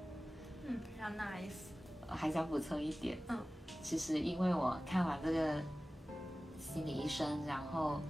嗯，非常 nice。还想补充一点，嗯，其实因为我看完这个心理医生，然后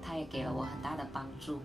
他也给了我很大的帮助。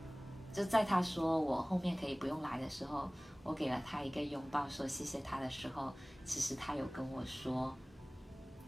就在他说我后面可以不用来的时候，我给了他一个拥抱，说谢谢他的时候，其实他有跟我说，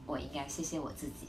我应该谢谢我自己。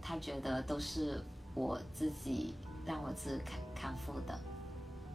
他觉得都是我自己让我自己康康复的，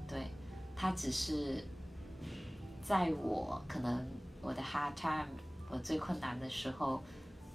对他只是在我可能我的 hard time，我最困难的时候，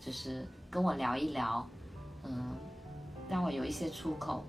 就是跟我聊一聊，嗯，让我有一些出口。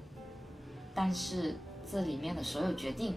但是这里面的所有决定，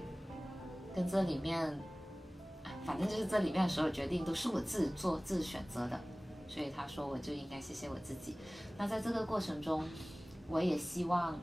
跟这里面，反正就是这里面所有决定都是我自己做、自己选择的，所以他说我就应该谢谢我自己。那在这个过程中，我也希望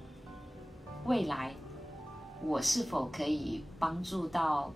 未来我是否可以帮助到，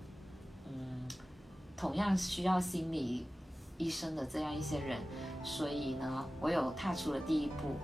嗯，同样需要心理医生的这样一些人。所以呢，我有踏出了第一步，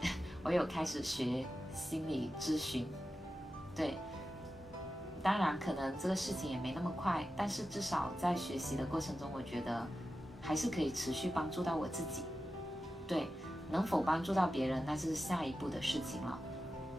我有开始学心理咨询。对，当然可能这个事情也没那么快，但是至少在学习的过程中，我觉得还是可以持续帮助到我自己。对，能否帮助到别人，那就是下一步的事情了。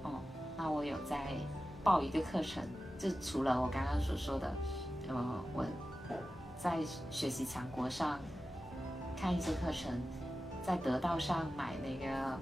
哦，那我有在报一个课程，就除了我刚刚所说的，呃，我在学习强国上看一些课程，在得到上买那个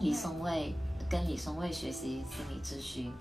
李松蔚。跟李松蔚学习心理咨询，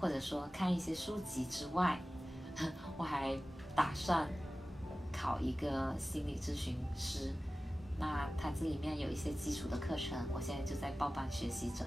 或者说看一些书籍之外，我还打算考一个心理咨询师。那它这里面有一些基础的课程，我现在就在报班学习着。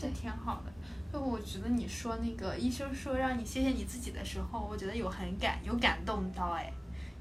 对，挺好的。就我觉得你说那个医生说让你谢谢你自己的时候，我觉得有很感有感动到哎，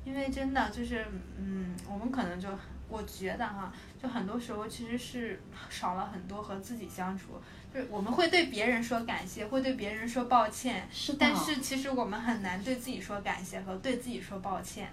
因为真的就是嗯，我们可能就。我觉得哈，就很多时候其实是少了很多和自己相处，就是我们会对别人说感谢，会对别人说抱歉，是但是其实我们很难对自己说感谢和对自己说抱歉，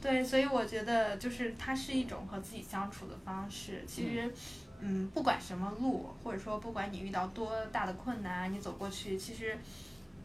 对，所以我觉得就是它是一种和自己相处的方式。其实，嗯，不管什么路，或者说不管你遇到多大的困难，你走过去，其实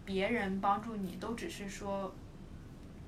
别人帮助你都只是说。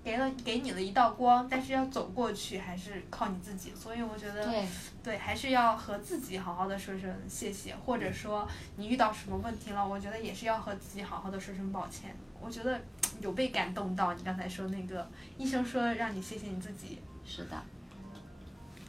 给了给你了一道光，但是要走过去还是靠你自己，所以我觉得对对，还是要和自己好好的说声谢谢，或者说你遇到什么问题了，我觉得也是要和自己好好的说声抱歉。我觉得有被感动到，你刚才说那个医生说让你谢谢你自己，是的。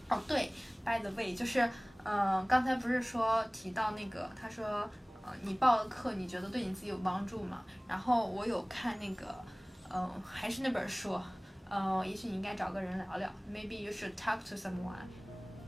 哦对，by the way，就是嗯，刚才不是说提到那个，他说呃你报的课，你觉得对你自己有帮助吗？然后我有看那个。嗯，还是那本书，嗯，也许你应该找个人聊聊，Maybe you should talk to someone。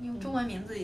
用中文名字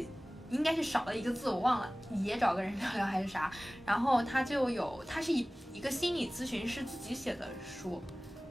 应该是少了一个字，我忘了，也找个人聊聊还是啥？然后他就有，他是一一个心理咨询师自己写的书，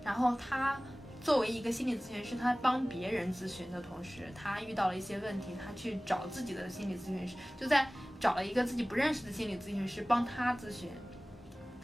然后他作为一个心理咨询师，他帮别人咨询的同时，他遇到了一些问题，他去找自己的心理咨询师，就在找了一个自己不认识的心理咨询师帮他咨询，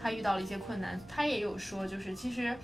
他遇到了一些困难，他也有说，就是其实。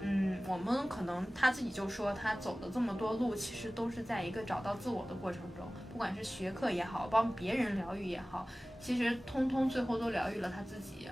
嗯，我们可能他自己就说，他走的这么多路，其实都是在一个找到自我的过程中，不管是学课也好，帮别人疗愈也好，其实通通最后都疗愈了他自己。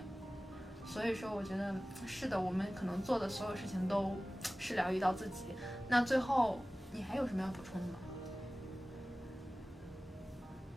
所以说，我觉得是的，我们可能做的所有事情都是疗愈到自己。那最后，你还有什么要补充的吗？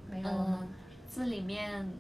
没有了。这里面，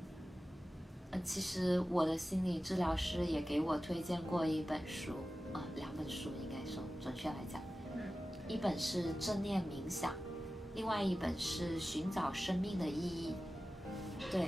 呃，其实我的心理治疗师也给我推荐过一本书。啊，两本书应该说，准确来讲，嗯，一本是正念冥想，另外一本是寻找生命的意义。对，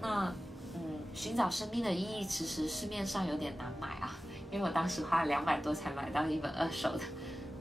那嗯，寻找生命的意义其实市面上有点难买啊，因为我当时花了两百多才买到一本二手的。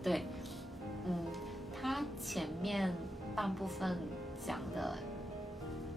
对，嗯，它前面半部分讲的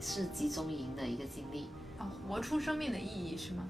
是集中营的一个经历。啊，活出生命的意义是吗？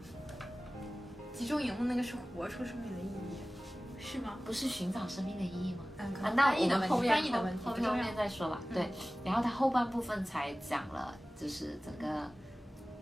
集中营的那个是活出生命的意义，是吗？不是寻找生命的意义吗？嗯，那我们后面后后面再说吧。对，然后他后半部分才讲了，就是整个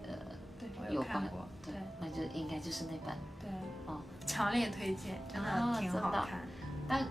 呃有关对，那就应该就是那本。对，哦，强烈推荐，真的挺好看。但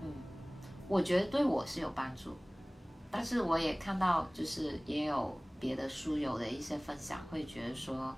嗯，我觉得对我是有帮助，但是我也看到就是也有别的书友的一些分享，会觉得说。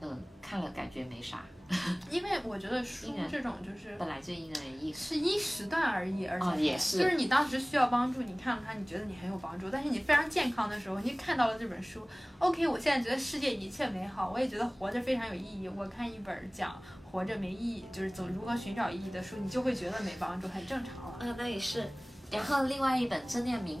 嗯，看了感觉没啥，因为我觉得书这种就是本来就因人而异，是一时段而已，而且也是，就是你当时需要帮助，你看了它，你觉得你很有帮助，但是你非常健康的时候，你看到了这本书，OK，我现在觉得世界一切美好，我也觉得活着非常有意义。我看一本讲活着没意义，就是走如何寻找意义的书，你就会觉得没帮助，很正常了。嗯，那也是。然后另外一本正念冥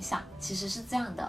想其实是这样的，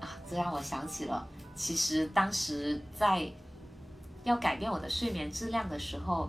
啊，这让我想起了，其实当时在。要改变我的睡眠质量的时候，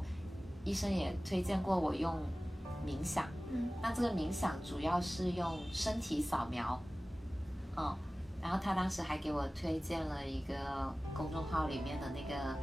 医生也推荐过我用冥想。嗯，那这个冥想主要是用身体扫描，嗯，然后他当时还给我推荐了一个公众号里面的那个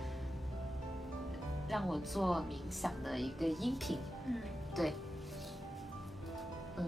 让我做冥想的一个音频。嗯，对，嗯，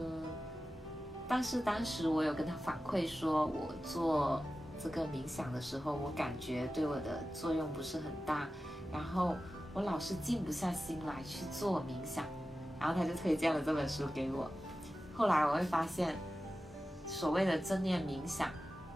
但是当时我有跟他反馈说，我做。这个冥想的时候，我感觉对我的作用不是很大，然后我老是静不下心来去做冥想，然后他就推荐了这本书给我。后来我会发现，所谓的正念冥想，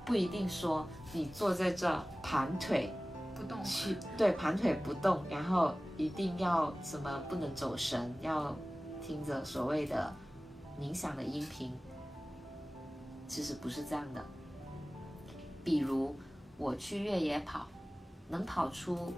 不一定说你坐在这盘腿不动去，对，盘腿不动，然后一定要什么不能走神，要听着所谓的冥想的音频，其实不是这样的。比如我去越野跑，能跑出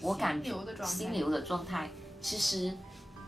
我感觉心流的状态，其实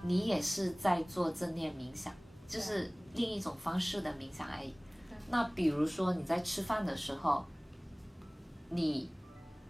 你也是在做正念冥想，就是另一种方式的冥想而已。那比如说你在吃饭的时候，你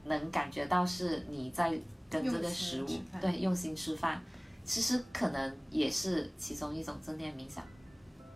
能感觉到是你在跟这个食物对用心吃饭，其实可能也是其中一种正念冥想。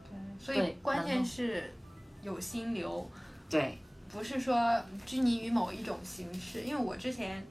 对，所以关键是有心流。对。不是说拘泥于某一种形式，因为我之前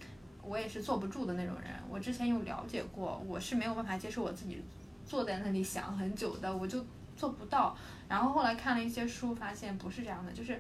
我也是坐不住的那种人。我之前有了解过，我是没有办法接受我自己坐在那里想很久的，我就做不到。然后后来看了一些书，发现不是这样的，就是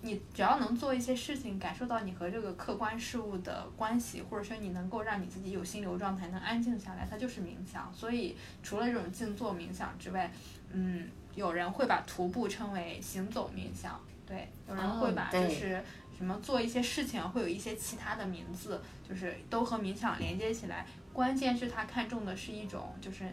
你只要能做一些事情，感受到你和这个客观事物的关系，或者说你能够让你自己有心流状态，能安静下来，它就是冥想。所以除了这种静坐冥想之外，嗯，有人会把徒步称为行走冥想。对，有人会把就是什么做一些事情，会有一些其他的名字，就是都和冥想连接起来。关键是他看重的是一种，就是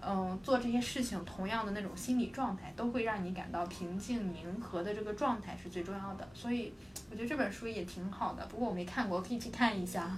嗯，做这些事情同样的那种心理状态，都会让你感到平静宁和的这个状态是最重要的。所以我觉得这本书也挺好的，不过我没看过，可以去看一下，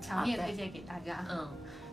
强烈推荐给大家。嗯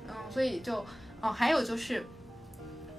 嗯，所以就哦，还有就是，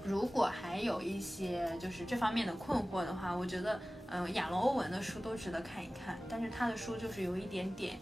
如果还有一些就是这方面的困惑的话，我觉得。嗯，亚龙欧文的书都值得看一看，但是他的书就是有一点点，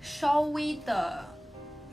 稍微的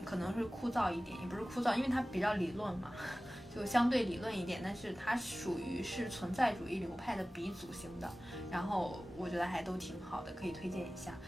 可能是枯燥一点，也不是枯燥，因为它比较理论嘛，就相对理论一点。但是它属于是存在主义流派的鼻祖型的，然后我觉得还都挺好的，可以推荐一下。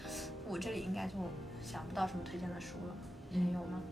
我这里应该就想不到什么推荐的书了，你有吗？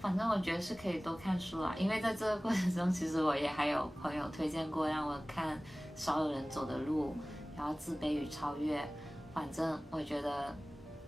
反正我觉得是可以多看书啦，因为在这个过程中，其实我也还有朋友推荐过让我看。少有人走的路，然后自卑与超越，反正我觉得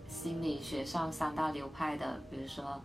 心理学上三大流派的，比如说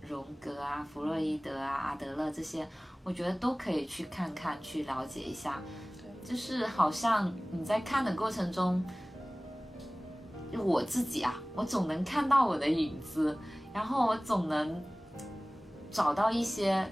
荣格啊、弗洛伊德啊、阿德勒这些，我觉得都可以去看看，去了解一下。就是好像你在看的过程中，我自己啊，我总能看到我的影子，然后我总能找到一些，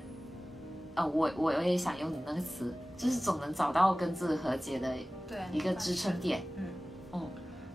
呃，我我我也想用你那个词。就是总能找到跟自己和解的一个支撑点，嗯。嗯，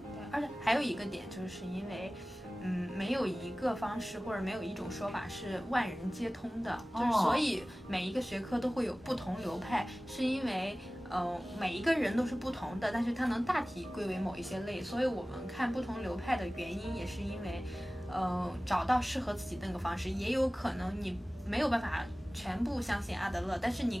对，而且还有一个点，就是因为，嗯，没有一个方式或者没有一种说法是万人皆通的，就是所以每一个学科都会有不同流派，是因为，呃，每一个人都是不同的，但是它能大体归为某一些类，所以我们看不同流派的原因也是因为，呃，找到适合自己的那个方式，也有可能你没有办法。全部相信阿德勒，但是你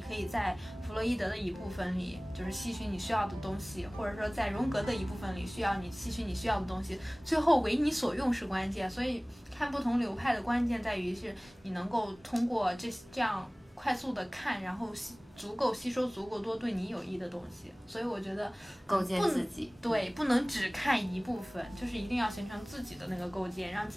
可以在弗洛伊德的一部分里，就是吸取你需要的东西，或者说在荣格的一部分里，需要你吸取你需要的东西，最后为你所用是关键。所以看不同流派的关键在于是你能够通过这这样快速的看，然后。足够吸收足够多对你有益的东西，所以我觉得构建自己对不能只看一部分，就是一定要形成自己的那个构建，让自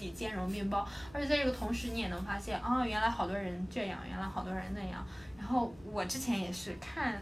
己兼容并包。而且在这个同时，你也能发现啊，原来好多人这样，原来好多人那样。然后我之前也是看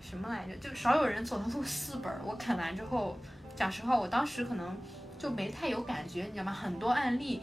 什么来着，就少有人走的路四本，我啃完之后，讲实话，我当时可能就没太有感觉，你知道吗？很多案例。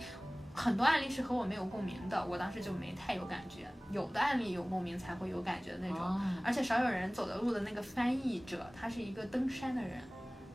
很多案例是和我没有共鸣的，我当时就没太有感觉。有的案例有共鸣才会有感觉的那种，而且少有人走的路的那个翻译者，他是一个登山的人，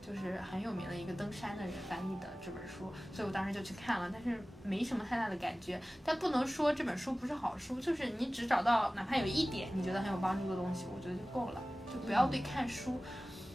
就是很有名的一个登山的人翻译的这本书，所以我当时就去看了，但是没什么太大的感觉。但不能说这本书不是好书，就是你只找到哪怕有一点你觉得很有帮助的东西，我觉得就够了，就不要对看书。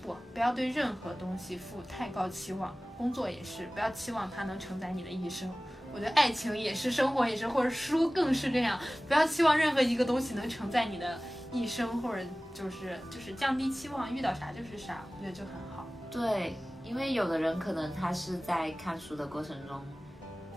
不，不要对任何东西负太高期望，工作也是，不要期望它能承载你的一生。我觉得爱情也是，生活也是，或者书更是这样。不要期望任何一个东西能承载你的一生，或者就是就是降低期望，遇到啥就是啥，我觉得就很好。对，因为有的人可能他是在看书的过程中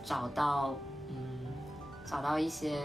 找到嗯找到一些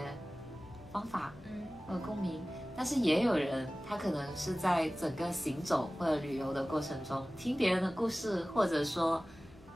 方法，嗯，和共鸣。但是也有人，他可能是在整个行走或者旅游的过程中，听别人的故事，或者说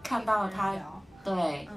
看到他对，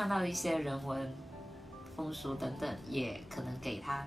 看到一些人文风俗等等，也可能给他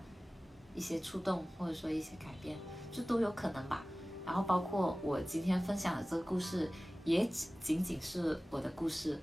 一些触动，或者说一些改变，这都有可能吧。然后包括我今天分享的这个故事，也仅仅是我的故事。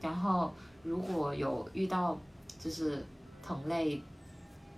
然后如果有遇到就是同类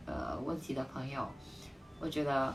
呃问题的朋友。我觉得，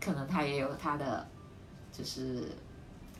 可能他也有他的，就是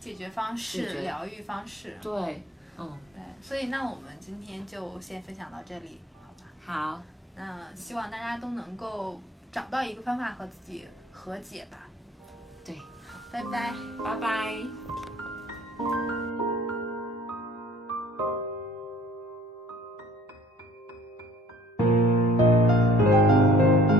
解决方式、疗愈方式。对，嗯，对，所以那我们今天就先分享到这里，好吧？好，那希望大家都能够找到一个方法和自己和解吧。对，拜拜，拜拜。